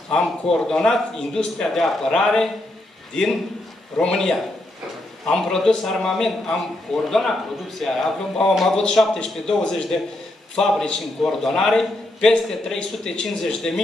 Am coordonat industria de apărare din România. Am produs armament, am coordonat producția, am, am avut 17-20 de fabrici în coordonare, peste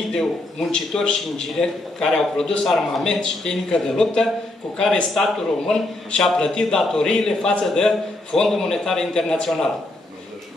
350.000 de muncitori și ingineri care au produs armament și tehnică de luptă cu care statul român și-a plătit datoriile față de Fondul Monetar Internațional.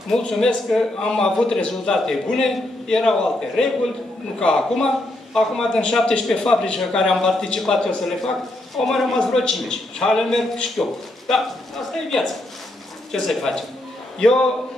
Mulțumesc că am avut rezultate bune, erau alte reguli, nu ca acum. Acum, din 17 fabrici la care am participat eu să le fac, au mai rămas vreo 5. Și ale merg și eu. Da, asta e viața. Ce să facem? Eu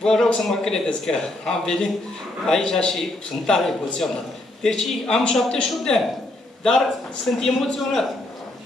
vă rog să mă credeți că am venit aici și sunt tare emoționat. Deci am 78 de ani, dar sunt emoționat.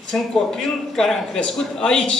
Sunt copil care am crescut aici.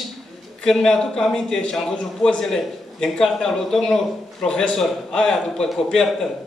Când mi-aduc aminte și am văzut pozele din cartea lui domnul profesor, aia după copertă,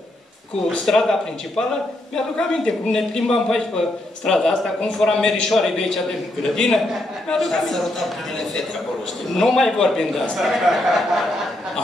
cu strada principală, mi-aduc aminte cum ne plimbam pe aici pe strada asta, cum furam merișoare de aici de grădină. Mi-aduc Și aminte. sărutat primele fete acolo, știi? Nu mai vorbim de asta.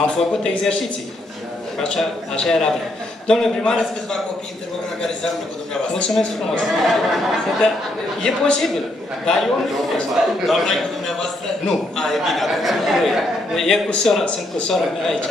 Am făcut exerciții. Așa, așa era vreme. Domnule primar, Aveți câțiva copii în Târgu Mureș care seamănă cu dumneavoastră. mulțumesc frumos. Da, e posibil, dar eu nu Doar noi cu dumneavoastră? Nu. A, e bine atunci. Nu, E cu sora, sunt cu sora mea aici.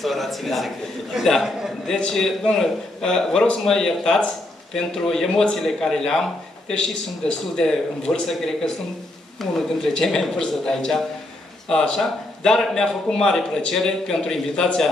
Sora ține Da. secretul. Da. Deci, domnule, vă rog să mă iertați pentru emoțiile care le am, deși sunt destul de în vârstă, cred că sunt unul dintre cei mai în vârstă de aici, așa, dar mi-a făcut mare plăcere pentru invitația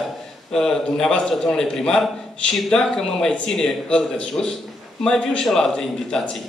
uh, dumneavoastră, domnule primar, și dacă mă mai ține îl de sus, mai viu și la alte invitații.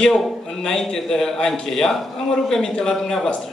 Eu, înainte de a încheia, am o rugăminte la dumneavoastră.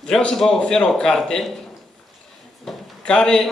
Vreau să vă ofer o carte care,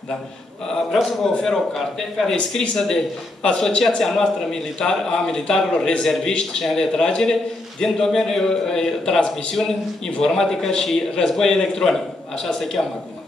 da, a, vreau să vă ofer o carte care e scrisă de Asociația noastră militar, a militarilor rezerviști și în retragere din domeniul e, transmisiuni, informatică și război electronic. Așa se cheamă acum.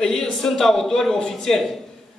Ei sunt autori, ofițeri,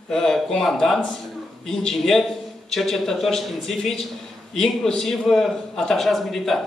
uh, comandanți, ingineri, cercetători științifici, inclusiv uh, atașați militari.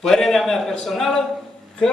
Părerea mea personală că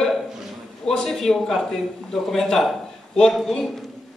o să fie o carte documentară. Oricum,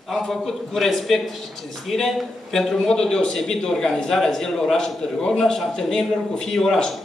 am făcut cu respect și cinstire pentru modul deosebit de organizare a zilelor orașului Târgu Mureș și a întâlnirilor cu fiii orașului.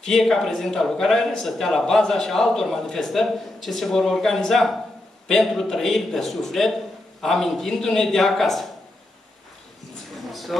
Fie ca prezent al lucrare să stea la baza și a altor manifestări ce se vor organiza pentru trăiri de suflet, amintindu-ne de acasă. So,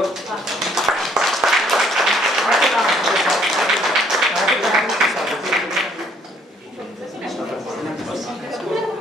Mulțumesc și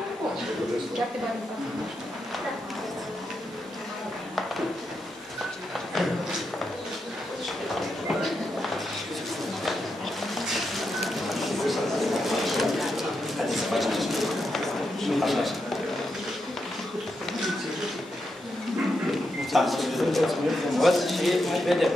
mai vedem.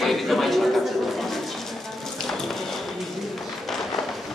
Vă invităm aici la casă.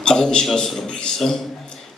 Avem și o surpriză.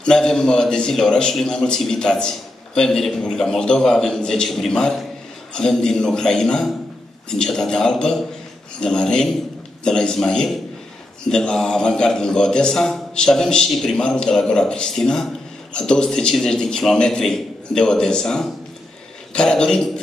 Noi avem uh, de zile orașului mai mulți invitați. Avem din Republica Moldova, avem 10 primari, avem din Ucraina, din Cetatea Albă, de la Reni, de la Ismail, de la Avangard lângă Odessa și avem și primarul de la Gora Cristina, la 250 de kilometri de Odessa, care a dorit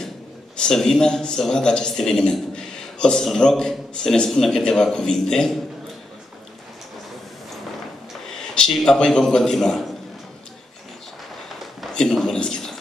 să vină să vadă acest eveniment. O să-l rog să ne spună câteva cuvinte și apoi vom continua. Bună seara.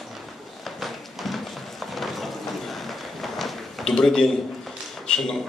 Добрый день, шановні.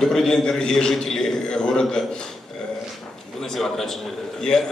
Добрый день, дорогие жители э, города. Э, dragi Я,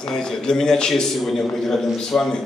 знаете, для меня честь сегодня быть рядом с вами.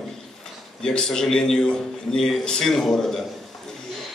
Я, к сожалению, не сын города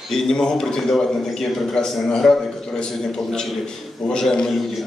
и не могу претендовать на такие прекрасные награды, которые сегодня получили уважаемые люди.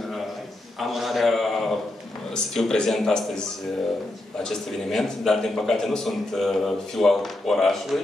Să fiu prezent astăzi uh, la acest eveniment, dar din păcate nu sunt uh, fiul al orașului,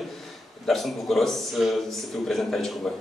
dar sunt bucuros uh, să fiu prezent aici cu voi.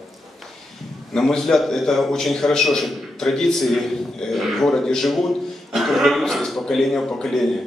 На мой взгляд, это очень хорошо, что традиции э, в городе живут и передаются из поколения в поколение.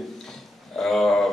Uh,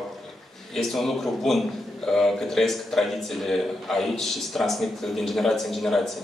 Este un lucru bun uh, că trăiesc tradițiile aici și se transmit din generație în generație.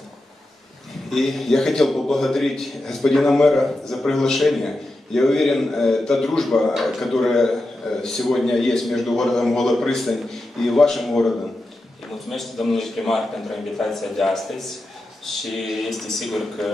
И я хотел поблагодарить господина мэра за приглашение. Я уверен, э, та дружба, э, которая э, сегодня есть между городом Голая Пристань и вашим городом, Îi mulțumesc domnului primar pentru invitația de astăzi și este sigur că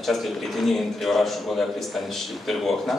această prietenie între orașul Pristani și Târgu Ocna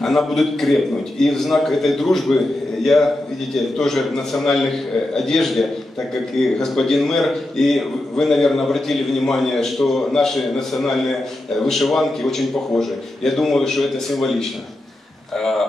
она будет крепнуть. И в знак этой дружбы я, видите, тоже в национальных э, одежде, так как и господин мэр, и вы, наверное, обратили внимание, что наши национальные э, вышиванки очень похожи. Я думаю, что это символично.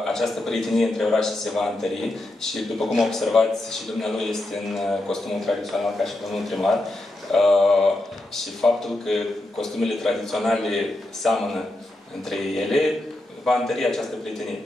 Această prietenie între orașe se va întări și, după cum observați, și dumnealui este în costumul tradițional ca și domnul primar. Și faptul că costumele tradiționale seamănă între ele va întări această prietenie.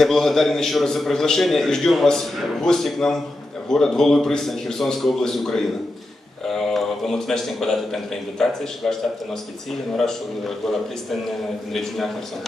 Я благодарен еще раз за приглашение и ждем вас в гости к нам в город Голую Пристань, Херсонская область, Украина. Vă mulțumesc încă o dată pentru invitație și vă așteaptă în ospiții în orașul Gola Pristen, în regiunea Herson.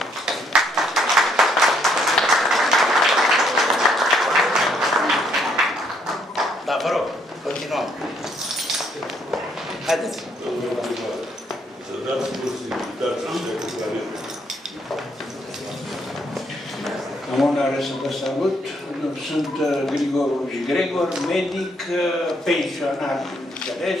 Sunt uh, Grigor Gregor, medic, uh, pensionar, înțeles.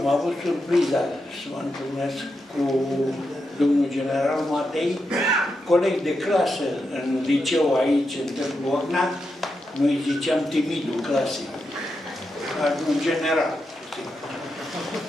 Am avut surpriza să mă întâlnesc cu domnul general Matei, coleg de clasă în liceu aici, în Târgu Orna. Noi ziceam timidul clasei. Un general.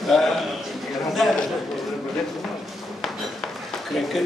Uh, dar cred că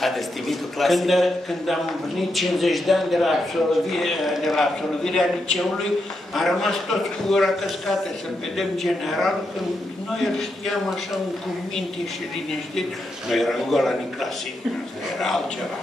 Haideți, timitul clasic. când, când am împlinit 50 de ani de la, absolvire, de la absolvirea liceului, am rămas toți cu gura căscată să-l vedem general, când noi îl știam așa un cu minte și liniștit. Noi eram gola în clasă, era altceva.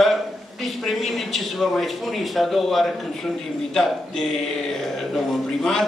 Uh, Despre mine, ce să vă mai spun, este a doua oară când sunt invitat de domnul primar.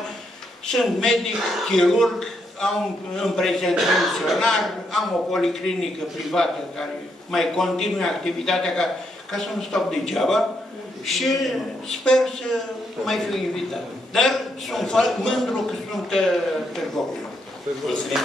Sunt medic, chirurg, am în prezent funcționar, am o policlinică privată care mai continuă activitatea ca, ca să nu stau degeaba și sper să mai fiu invitat. Dar sunt mândru că sunt uh, târgovin. Mulțumim!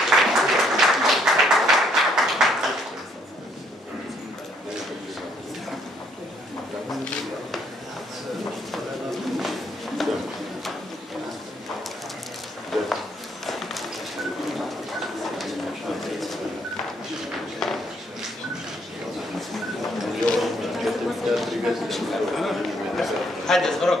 Haideți, vă rog.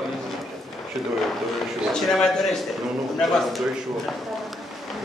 Și doi, doi și unu. Cine mai dorește? Nu, nu, Dumneavoastră. doi și unu.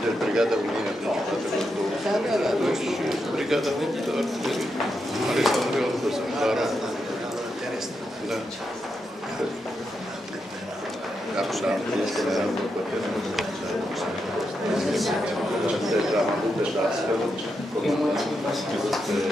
Deci Brigada Unirea Principatelor două. Da, da, da. Doi și Brigada Unită Artilerie. Alexandria Lupăsă. Arad. Da. Așa, este Deja am avut deja astfel.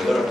Vă rog.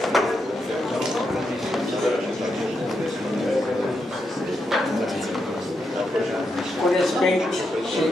Cu respect și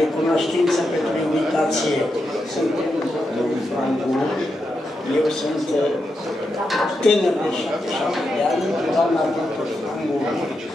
recunoștință pentru invitație, sunt domnul Francu, eu sunt tânăr de 77 de ani, doamna doctor Francu,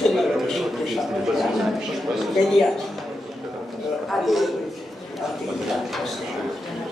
tânără de 77 de ani, pediatru.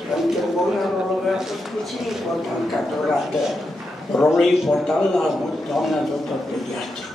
Pentru bună rolul a fost puțin important ca durată. Rolul important l-a avut doamna doctor pediatru.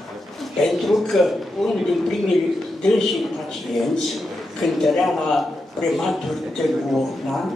Pentru că unul din primii dânsii pacienți cântărea la prematur Târgu Ornan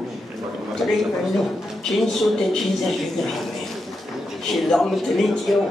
550 de grame. Și l-am întâlnit eu,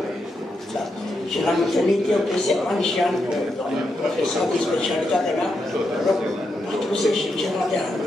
da, și l-am întâlnit eu peste ani și ani, profesor de specialitatea mea, 40 și ceva de ani.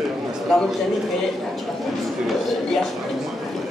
L-am întâlnit pe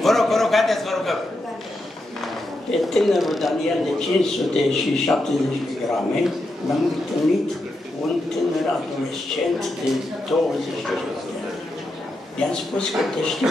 Vă rog, vă rog, haideți, vă rugăm. Pe tânărul Daniel de 570 de grame l-am întâlnit un tânăr adolescent de 20 de ani. I-am spus că te știu.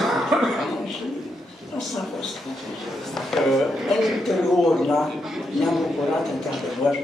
Asta a fost. În Târgu Urla ne-am bucurat într-adevăr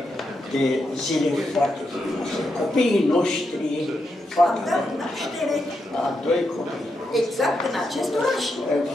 de zile foarte frumoase. Copiii noștri, fata naștere. a doi copii. Exact în acest oraș.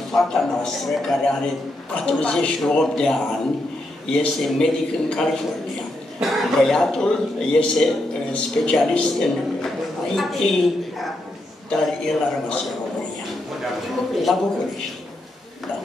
Fata noastră, care are 48 de ani, este medic în California. Băiatul este uh, specialist în IT, dar el a rămas în România. La București. Da.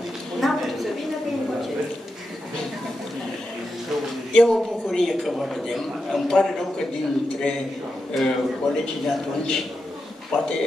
N-am putut să vină că e în concediu. E o bucurie că vă vedem. Îmi pare rău că dintre uh, colegii de atunci, poate,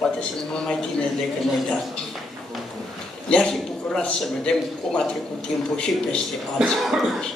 poate sunt mult mai tineri decât noi, dar ne-ar fi bucurat să vedem cum a trecut timpul și peste alți colegi.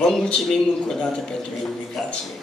Vă mulțumim încă o dată pentru invitație.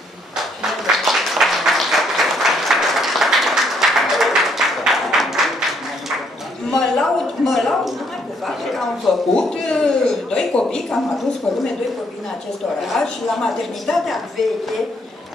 Mă laud, mă laud numai cu faptul că am făcut uh, doi copii, că am adus pe lume doi copii în acest oraș, la maternitatea veche,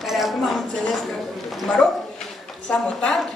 care acum am înțeles că, mă rog, s-a mutat.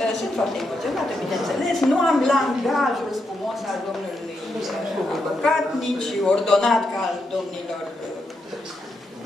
Uh, Sunt foarte emoționată, bineînțeles. Nu am langajul spumos al domnului uh, avocat, nici ordonat ca al domnilor uh,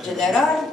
generali.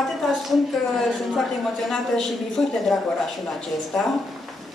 Atâta spun că sunt foarte emoționată și mi-e foarte drag orașul acesta.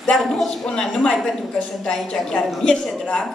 Dar nu o spun numai pentru că sunt aici, chiar mi se drag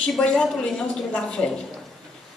și băiatului nostru la fel.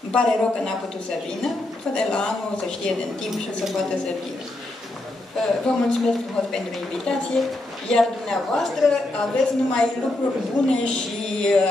Îmi pare rău că n-a putut să vină, fă de la anul să știe din timp și să poată să vină. Vă mulțumesc frumos pentru invitație, iar dumneavoastră aveți numai lucruri bune și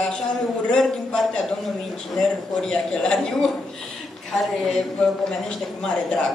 așa urări din partea domnului inginer Horia Chelariu, care vă pomenește cu mare drag.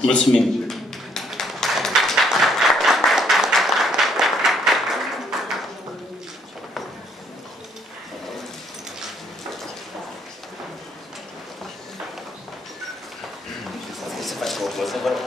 Mulțumim! Să faci o poză, vă rog.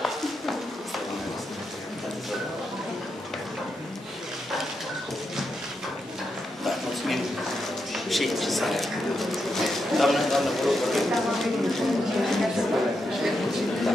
Da, mulțumim. Și ce sare. Doamne, doamne, vă rog, vă rog. Da.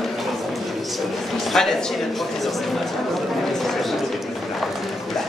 Haideți, cine poftiți Da.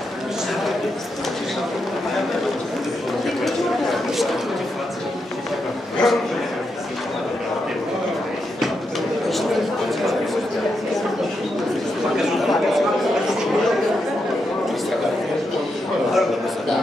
Da,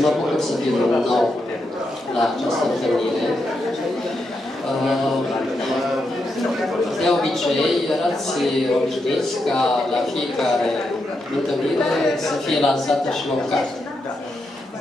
mă bucur să fiu din nou la această întâlnire. Uh, De obicei, erați obișnuiți ca la fiecare întâlnire să fie lansată și o carte.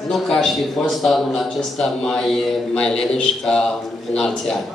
Nu că aș fi fost anul acesta mai, mai leneș ca în alți ani.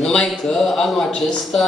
Numai că anul acesta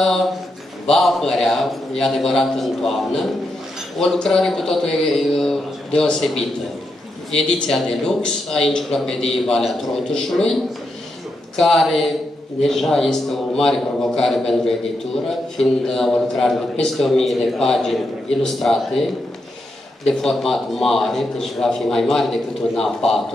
va apărea, e adevărat în toamnă, o lucrare cu totul uh, deosebită. Ediția de lux a Enciclopediei Valea Trotușului, care deja este o mare provocare pentru editură, fiind uh, o lucrare de peste 1000 de pagini ilustrate, de format mare, deci va fi mai mare decât un A4,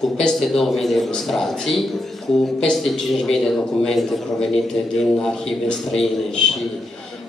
cu peste 2000 de ilustrații, cu peste 5000 de documente provenite din arhive străine și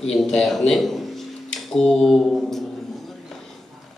interne, cu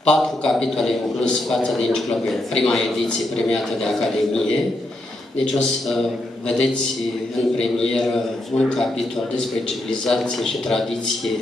patru capitole în plus față de enciclopedie, prima ediție premiată de Academie. Deci o să vedeți în premieră un capitol despre civilizație și tradiție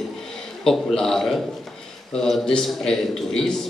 populară, despre turism,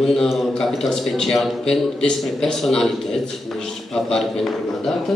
un capitol special despre personalități, deci apare pentru prima dată,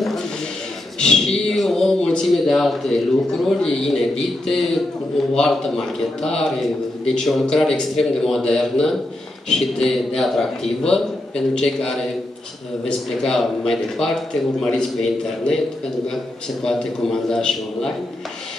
și o mulțime de alte lucruri inedite, o altă machetare, deci o lucrare extrem de modernă și de, de atractivă pentru cei care veți pleca mai departe, urmăriți pe internet, pentru că se poate comanda și online.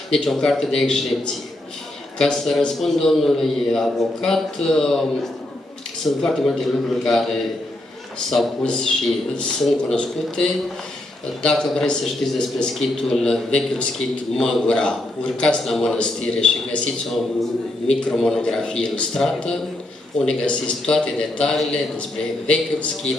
Deci o carte de excepție. Ca să răspund domnului avocat, sunt foarte multe lucruri care s-au pus și sunt cunoscute. Dacă vreți să știți despre schitul, vechiul schit Măgura, urcați la mănăstire și găsiți o micromonografie ilustrată, unde găsiți toate detaliile despre vechiul schit,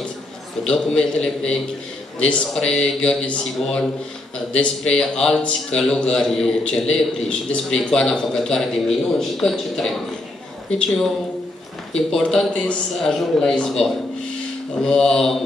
cu documentele vechi, despre Gheorghe Simon, despre alți călugări celebri și despre icoana făcătoare de minuni și tot ce trebuie. Deci eu, important e să ajung la izvor. Uh,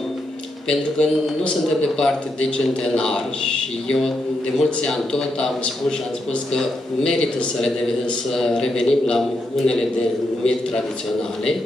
pentru că nu suntem departe de centenar și eu de mulți ani tot am spus și am spus că merită să, rede, să revenim la unele denumiri tradiționale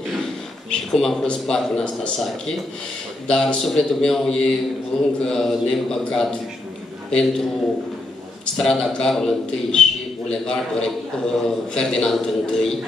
și cum a fost parcul Anastasache, dar sufletul meu e încă neîmpăcat pentru strada Carol I și Bulevardul Ferdinand I.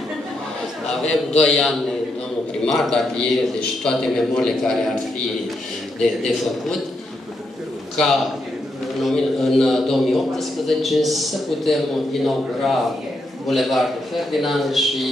Avem doi ani, domnul primar, dacă e, deci toate memoriile care ar fi de, de făcut, ca în, în 2018 să putem inaugura Bulevardul Ferdinand și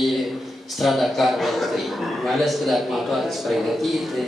strada Carmen I. Mai ales că de acum toate sunt pregătite,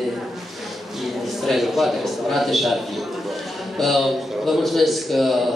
renovate, restaurate și ar fi. Uh, vă mulțumesc uh,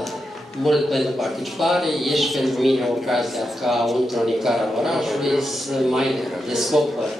mult pentru participare. E și pentru mine ocazia ca un cronicar al orașului să mai descoper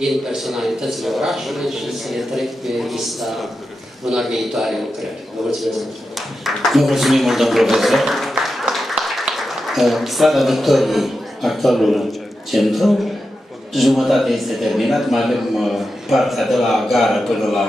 din personalitățile orașului și să le trec pe lista unor viitoare lucrări. Vă mulțumesc! Vă mulțumim mult, domnul profesor! Strada Victoriei, actualul centru, jumătate este terminat, mai avem uh, partea de la gară până la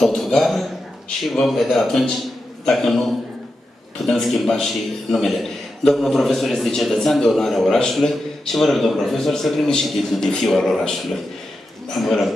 autogară și vom vedea atunci, dacă nu, putem schimba și numele. Domnul profesor este cetățean de onoare a orașului și vă rog, domnul profesor, să primiți și titlul de fiu al orașului. Vă rog.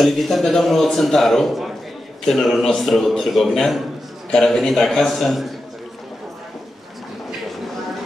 Îl invităm pe domnul Țântaru, tânărul nostru târgognean, care a venit acasă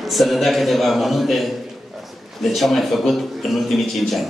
să ne dea câteva amănunte de ce a mai făcut în ultimii cinci ani.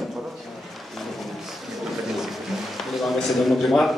Mulțumesc, domnul primar.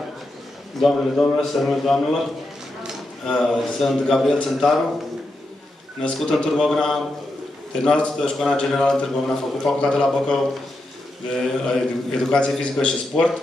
Doamnele, domnilor, sărmele, doamnelor, uh, sunt Gabriel Țântaru, născut în Târgovna, terminat școala generală în Târgovna, a făcut facultatea la Bacău de educație fizică și sport.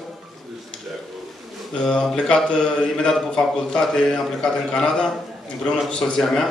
Uh, am plecat uh, imediat după facultate, am plecat în Canada, împreună cu soția mea.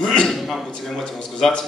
am puține emoții, mă scuzați.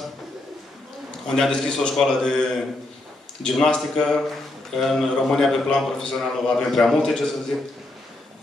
Unde am deschis o școală de gimnastică. În România, pe plan profesional, avem prea multe, ce să zic.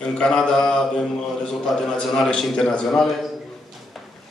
În Canada avem uh, rezultate naționale și internaționale.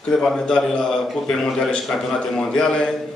Câteva medalii la cupe mondiale și campionate mondiale.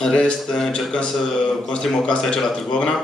În rest, încercăm să construim o casă aici la Târgovna.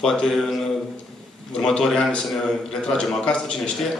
Poate în următorii ani să ne retragem acasă, cine știe.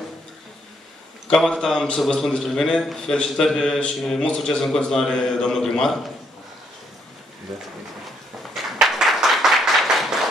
Cam atât am să vă spun despre mine. Felicitări și mult succes în continuare, domnul primar.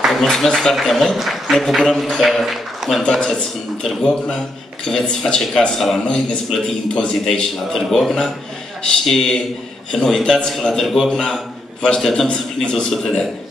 Vă mulțumesc foarte mult. Ne bucurăm că vă întoarceți în Târgovna, că veți face casa la noi, veți plăti impozite aici la Târgovna și nu uitați că la Târgovna vă așteptăm să pliniți 100 de ani.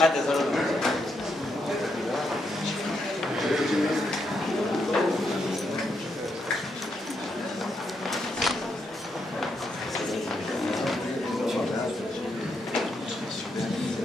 Haideți, vă rog.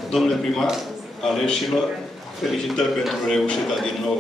Domnule primar, aleșilor, felicitări pentru reușita din 9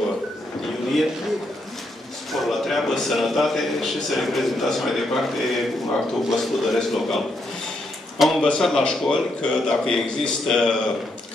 iulie. Spor la treabă, sănătate și să reprezentați mai departe actul gospodăresc local. Am învățat la școli că dacă există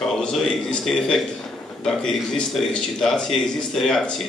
cauză, există efect. Dacă există excitație, există reacție.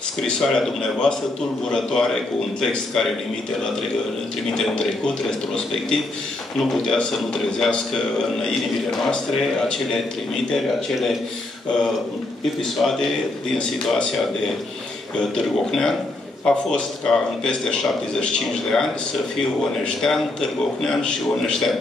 Scrisoarea dumneavoastră, tulburătoare, cu un text care limite la tre trimite în trecut, retrospectiv, nu putea să nu trezească în inimile noastre acele trimiteri, acele uh, episoade din situația de uh, Târgocnean. A fost ca în peste 75 de ani să fiu oneștean, târgocnean și oneștean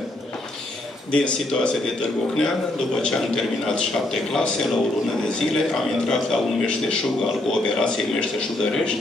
din situația de Târgocnean, după ce am terminat șapte clase, la o lună de zile, am intrat la un meșteșug al cooperației meșteșugărești,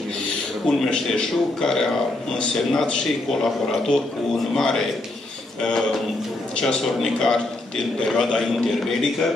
un meșteșug care a însemnat și colaborator cu un mare uh, ceasornicar din perioada interbelică,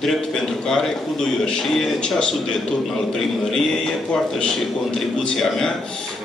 drept pentru care, cu duioșie, ceasul de turn al primăriei poartă și contribuția mea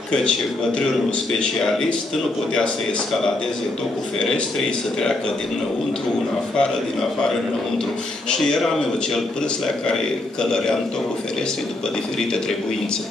căci bătrânul specialist nu putea să escaladeze tocul ferestrei, să treacă dinăuntru în afară, din afară în înăuntru. Și eram eu cel prâslea care călărea în tocul ferestrei după diferite trebuințe.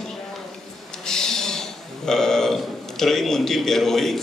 Uh, trăim un timp eroic,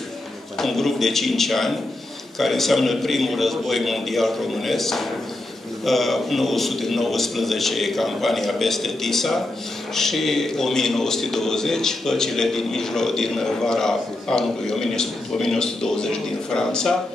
un grup de 5 ani, care înseamnă primul război mondial românesc, 919 e campania peste Tisa și 1920 păcile din mijloc, din vara anului 1920 din Franța.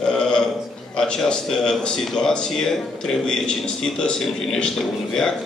Uh, această situație trebuie cinstită, se împlinește un veac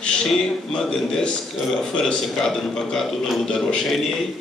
și mă gândesc, uh, fără să cad în păcatul lăudăroșeniei,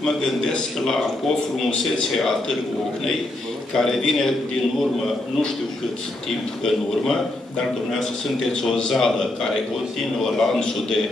mă gândesc la o frumusețe a Târgu Ocnei, care vine din urmă, nu știu cât timp în urmă, dar dumneavoastră sunteți o zală care continuă lanțul de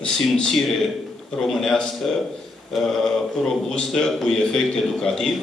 simțire românească, uh, robustă, cu efect educativ,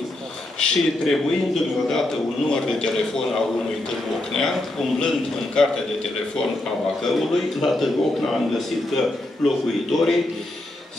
și trebuindu-mi odată un număr de telefon a unui târgocnean, umblând în cartea de telefon a Bacăului, la Târgocna am găsit că locuitorii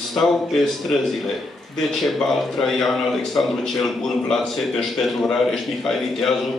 stau pe străzile Decebal, Traian, Alexandru cel Bun, Vlad Țepeș, Petru Rareș, Mihai Viteazu,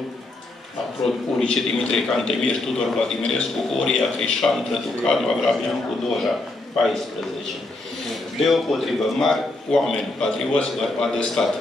Purice, Dimitrie Cantemir, Tudor Vladimirescu, Horia, Crișan, Trăducanu, Avramian, Cudoja, 14. Deopotrivă, mari oameni, patrioți, bărbați de stat,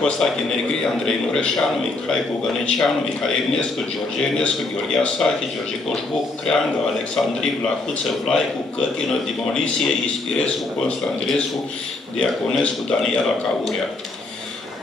Costache Negri, Andrei Mureșanu, Mihai Bogăneceanu, Mihai Eminescu, George Enescu, Gheorghe Asache, George Coșbuc, Creangă, Alexandriv, Lacuță, Vlaicu, Cătină, Dimonisie, Ispirescu, Constantinescu, Diaconescu, Daniela Caurea.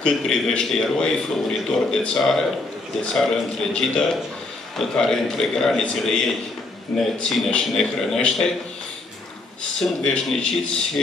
Cât privește eroi, făuritori de țară, de țară întregită, pe care între granițele ei ne ține și ne hrănește, sunt veșniciți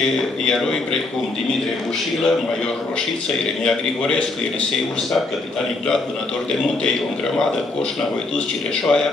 eroi precum Dimitrie Bușilă, Maior Roșiță, Iremia Grigorescu, Elisei Ursac, Capitan Vlad, Vânător de Munte, Ion Grămadă, Coșna, Voitus, Cireșoaia,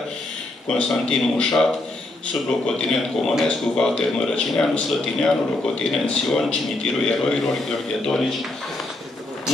Constantin Mușat, sublocotinent Comunescu, Walter Mărăcineanu, Slătineanu, locotinent Sion, Cimitirul Eroilor, Gheorghe Donici.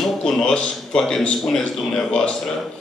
Nu cunosc, poate îmi spuneți dumneavoastră,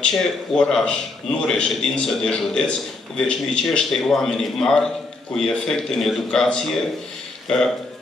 ce oraș, nu reședință de județ, veșnicește oamenii mari, cu efect în educație,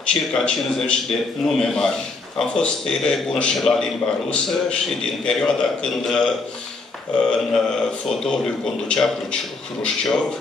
circa 50 de nume mari. Am fost rebun și la limba rusă și din perioada când în fotoliu conducea Hrușciov,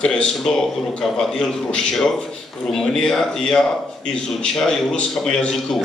Кресло руководил Хрущев в Румынии, я изучаю русскому языку.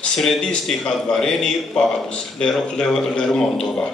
Среди стихотворений Паус, Лермонтова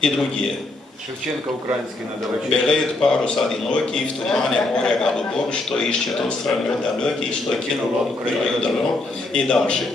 и другие. Шевченко украинский надо Белеет парус одинокий, в тумане моря голубом, что ищет он страной далекий, что кинул он крылья давно и дальше.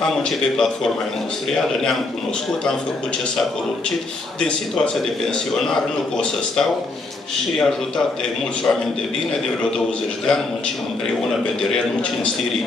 Am început platforma industrială, ne-am cunoscut, am făcut ce s-a poruncit. Din situația de pensionar nu pot să stau și ajutat de mulți oameni de bine, de vreo 20 de ani, muncim împreună pe terenul cinstirii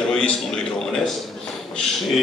eroismului românesc și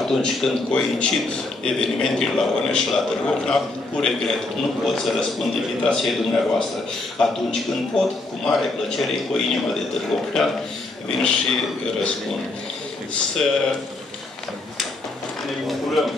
atunci când coincid evenimentele la One și la Târgocna, cu regret, nu pot să răspund invitației dumneavoastră. Atunci când pot, cu mare plăcere, cu inima de Târgocna, vin și răspund. Să ne bucurăm,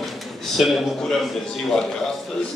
să ne bucurăm de ziua de astăzi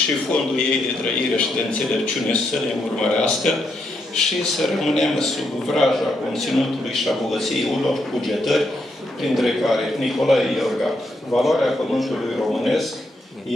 și fondul ei de trăire și de înțelepciune să ne urmărească și să rămânem sub vraja conținutului și a bogăției unor cugetări printre care Nicolae Iorga, valoarea pământului românesc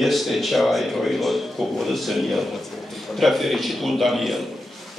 este cea a eroilor coborâți în el. Prea fericitul Daniel,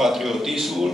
patriotismul,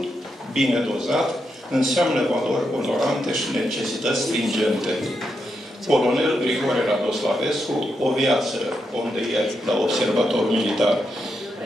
bine dozat, înseamnă valori onorante și necesități stringente. Colonel Grigore Radoslavescu, o viață om de ieri la observator militar.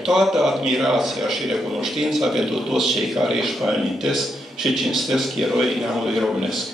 Toată admirația și recunoștința pentru toți cei care își mai amintesc și cinstesc eroii neamului românesc.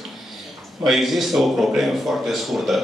Mai există o problemă foarte scurtă.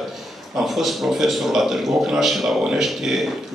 Am fost profesor la Târgocna și la Onești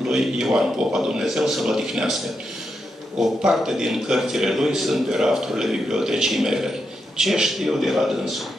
lui Ioan Popa, Dumnezeu să-l odihnească. O parte din cărțile lui sunt pe rafturile bibliotecii mele. Ce știu de la dânsul?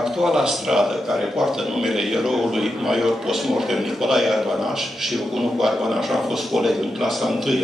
Actuala stradă care poartă numele eroului major postmortem Nicolae Arbanaș și eu cu Arbanaș, am fost coleg în clasa 1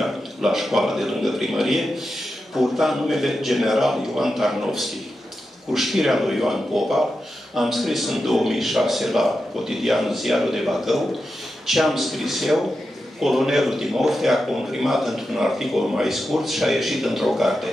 la școala de lângă primărie, purta numele general Ioan Tarnovski. Cu știrea lui Ioan Popa, am scris în 2006 la cotidianul Ziarul de Bacău ce am scris eu, colonelul Timofte a comprimat într-un articol mai scurt și a ieșit într-o carte.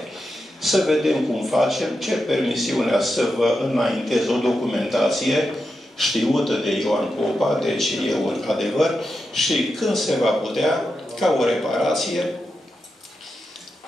Să vedem cum facem, ce permisiunea să vă înaintez o documentație știută de Ioan Popa, deci e un adevăr, și când se va putea, ca o reparație,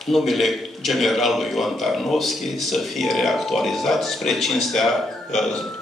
numele generalului Ioan Tarnovski să fie reactualizat spre cinstea uh,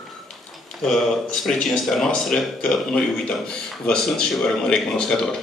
Uh, spre cinstea noastră că noi uităm. Vă sunt și vă rămân recunoscător.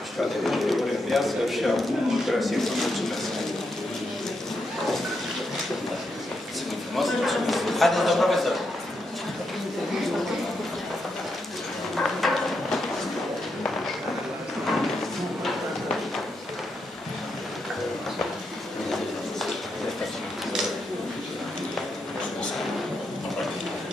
mișcat de ori în viață și acum mult răsim vă mulțumesc. Haideți, domnul profesor.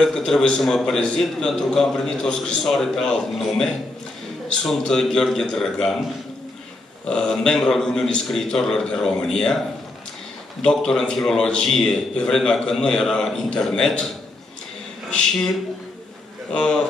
Cred că trebuie să mă prezint pentru că am primit o scrisoare pe alt nume. Sunt uh, Gheorghe Drăgan, uh, membru al Uniunii Scriitorilor din România, doctor în filologie pe vremea când nu era internet și uh,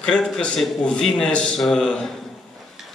cred că se cuvine să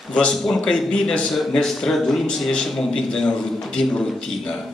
vă spun că e bine să ne străduim să ieșim un pic din, din rutină.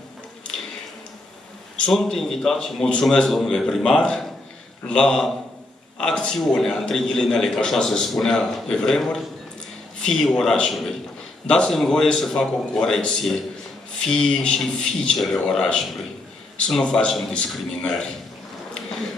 Sunt invitat și mulțumesc, domnule primar, la acțiunea, între ghilimele, că așa se spunea pe vremuri, fiii orașului. Dați-mi voie să fac o corecție. Fiii și fiicele orașului. Să nu facem discriminări.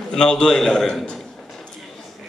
În al doilea rând,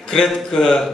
cred că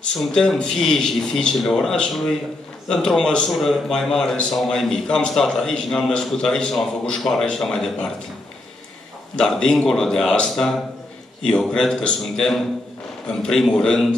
suntem fiii și fiicele orașului într-o măsură mai mare sau mai mică. Am stat aici, ne-am născut aici, sau am făcut școală aici și mai departe. Dar dincolo de asta, eu cred că suntem, în primul rând,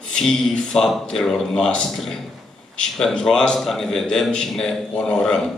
fiii faptelor noastre. Și pentru asta ne vedem și ne onorăm.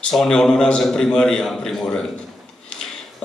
Sau ne onorează primăria, în primul rând.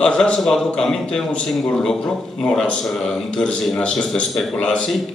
Aș vrea să vă aduc aminte un singur lucru, nu vreau să întârzi în aceste speculații.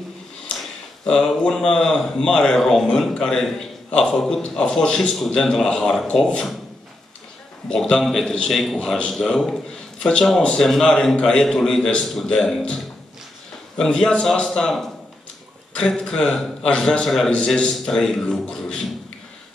Uh, un uh, mare român care a, făcut, a fost și student la Harkov, Bogdan Petricei cu HD, făcea o semnare în caietul lui de student. În viața asta, cred că aș vrea să realizez trei lucruri.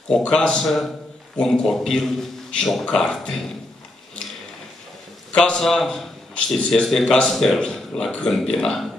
O casă, un copil și o carte. Casa, știți, este castel la Câmpina.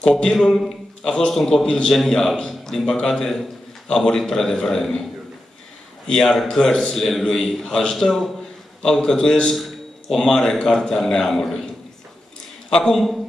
Copilul a fost un copil genial. Din păcate, a murit prea devreme. Iar cărțile lui Haștău alcătuiesc o mare carte a neamului. Acum,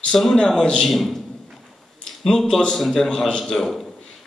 să nu ne amăgim. Nu toți suntem hd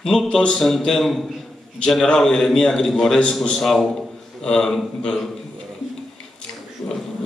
Nu toți suntem generalul Ieremia Grigorescu sau uh, uh,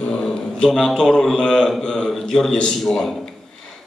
uh, donatorul uh, Gheorghe Sion.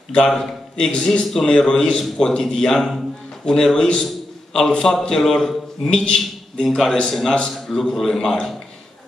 Dar există un eroism cotidian, un eroism al faptelor mici din care se nasc lucrurile mari.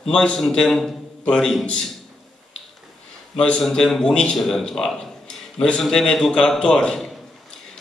Noi suntem părinți. Noi suntem bunici eventual. Noi suntem educatori.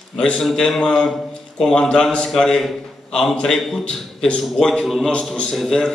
Noi suntem uh, comandanți care am trecut pe sub ochiul nostru sever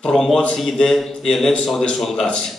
promoții de elevi sau de soldați.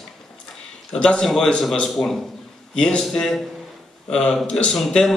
Dați-mi voie să vă spun, este, uh, suntem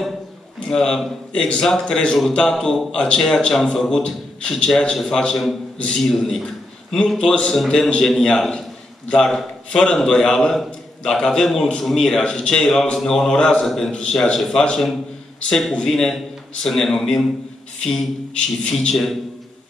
uh, exact rezultatul a ceea ce am făcut și ceea ce facem zilnic. Nu toți suntem geniali. Dar, fără îndoială, dacă avem mulțumirea și ceilalți ne onorează pentru ceea ce facem, se cuvine să ne numim fi și fiice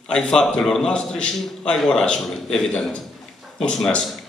ai faptelor noastre și ai orașului, evident. Mulțumesc!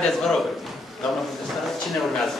Haideți, vă rog, doamna profesor, cine urmează?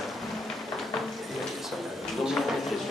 Domnul Petrovici.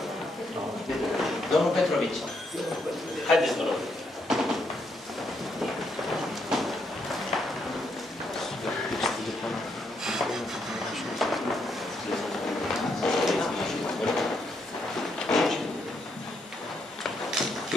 Domnul Petrovici. Haideți, vă rog.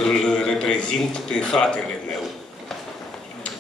Îl reprezint pe fratele meu,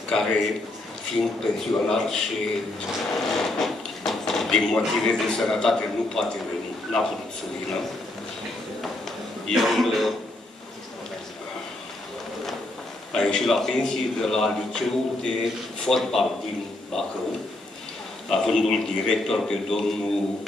care fiind pensionar și din motive de sănătate nu poate veni, n-a putut să vină. Eu aici ieșit la pensie de la liceul de fotbal din Bacău, avândul director pe domnul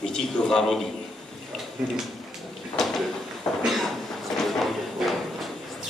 Mitică Varodin.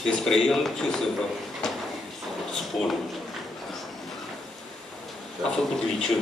Despre el ce să vă spun? A făcut liceu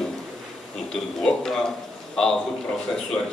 în Târgu Ocra, a avut profesori,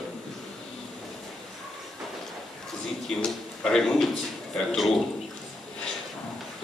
zic eu, renumiți pentru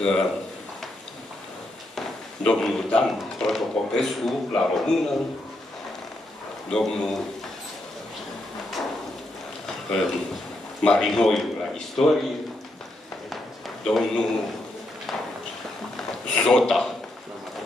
uh, domnul Dan Protopopescu la română, domnul uh, Marinoiu la istorie, domnul Zota,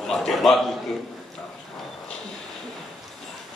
matematică,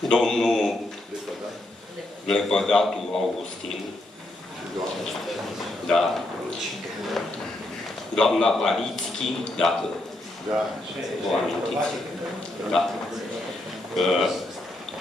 domnul Lepădatu Augustin, da, doamna Palitski, dacă da. o amintiți. Da. Uh,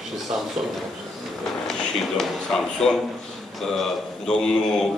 și Samson. Și domnul Samson, uh, domnul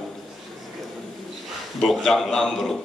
Bogdan Lambru.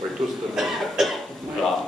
Păi tu La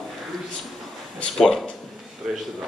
sport. Trăiește, da.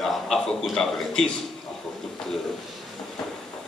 Da, a făcut atletism, a făcut uh,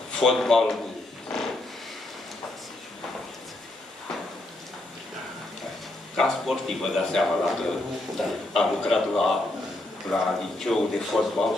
fotbal. Ca sportiv, vă dați seama, dacă a lucrat la, la liceu de fotbal.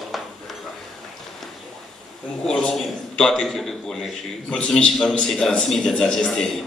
În curs, toate cele bune și... Mulțumim și vă rog să-i transmiteți aceste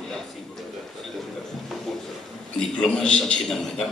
diplome și cei de noi, da?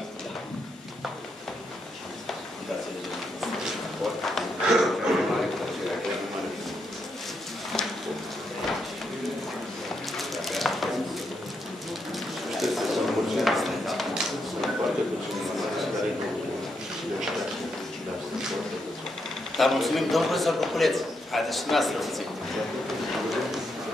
Dar mulțumim, domnul profesor Cuculeț. Haideți și noastră să zic.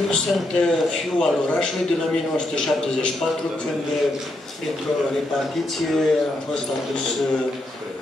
Eu sunt uh, fiul al orașului din 1974, când uh, printr-o repartiție am fost adus uh,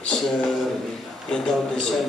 să predau desen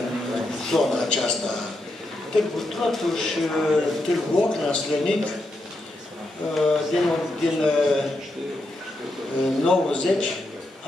în zona aceasta. Târgu Trotuș, Târgu Ocna, Slănic, din, din 90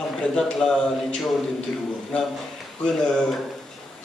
am predat la liceul din Târgu Ocna până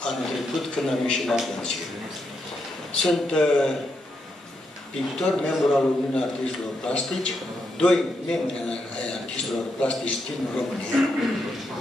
anul trecut când am ieșit la pensie. Sunt uh, pictor, membru al Uniunii Artistilor Plastici, doi membri ai artistilor plastici din România,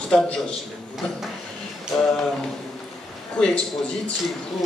stăm jos, uh, cu expoziții, cu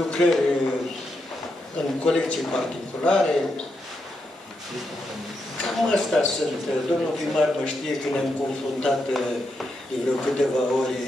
lucrări în colecții particulare. Cam asta sunt. Domnul primar mă știe că ne-am confruntat de vreo câteva ore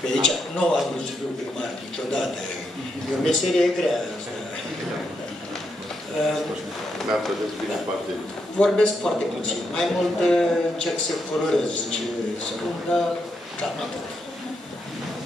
pe aici. Nu am vrut să fiu primar niciodată. E o meserie grea asta. Dar vedeți bine foarte Vorbesc foarte puțin. Mai mult încerc să colorez ce spun, dar cam atât.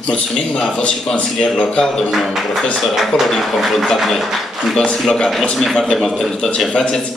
Mulțumim, a fost și consilier local, domnul profesor, acolo ne-am confruntat noi, în Consiliul Local. Mulțumim foarte mult pentru tot ce faceți,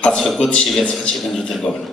ați făcut și veți face pentru Târgovna.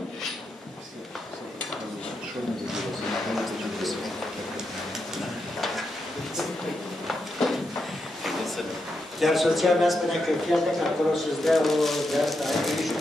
Iar soția mea spunea că fii atent că acolo să-ți dea o de asta, ai grijă.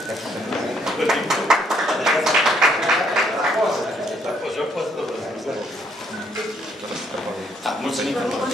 Da, mulțumim frumos.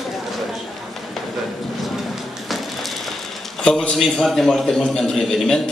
Vă mulțumim foarte, foarte mult pentru eveniment.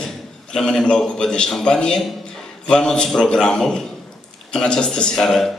Rămânem la o cupă de șampanie. Vă anunț programul în această seară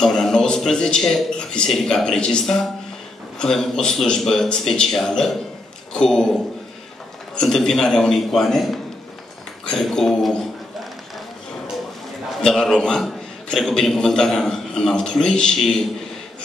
la ora 19 la Biserica Pregista. Avem o slujbă specială cu întâmpinarea unei icoane care cu de la Roman, care cu binecuvântarea înaltului și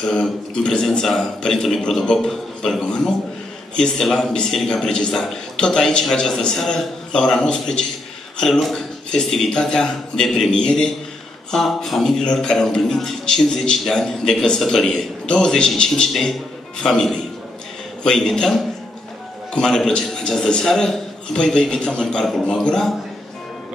uh, în prezența Părintelui Protopop Bărgămanu, este la Biserica Pregista. Tot aici, în această seară, la ora 19, are loc festivitatea de premiere a familiilor care au împlinit 50 de ani de căsătorie. 25 de familii. Vă invităm cu mare plăcere în această seară apoi vă invităm în Parcul Măgura,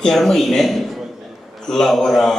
iar mâine, la ora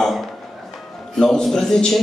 19,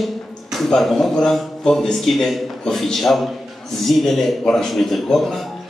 în Parcul Măgura, vom deschide oficial zilele orașului Târgu Ocna.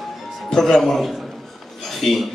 Programul va fi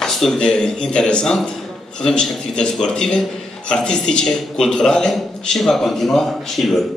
destul de interesant. Avem și activități sportive, artistice, culturale și va continua și luni.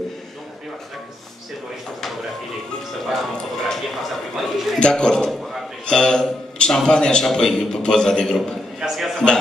De acord. Uh, șampania și apoi pe poza de grup. Da.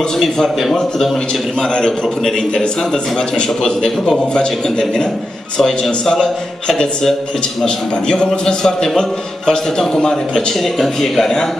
Mulțumim foarte mult. Domnul viceprimar are o propunere interesantă să facem și o poză de grup. O vom face când terminăm sau aici în sală. Haideți să trecem la șampanie. Eu vă mulțumesc foarte mult. Vă așteptăm cu mare plăcere în fiecare an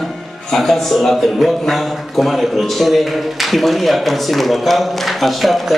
acasă la Târgu Ocna, cu mare plăcere. Primăria Consiliul Local așteaptă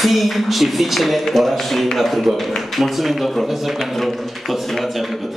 fii și fiicele orașului la Târgu Ocna. Mulțumim, domnul profesor, pentru observația făcută.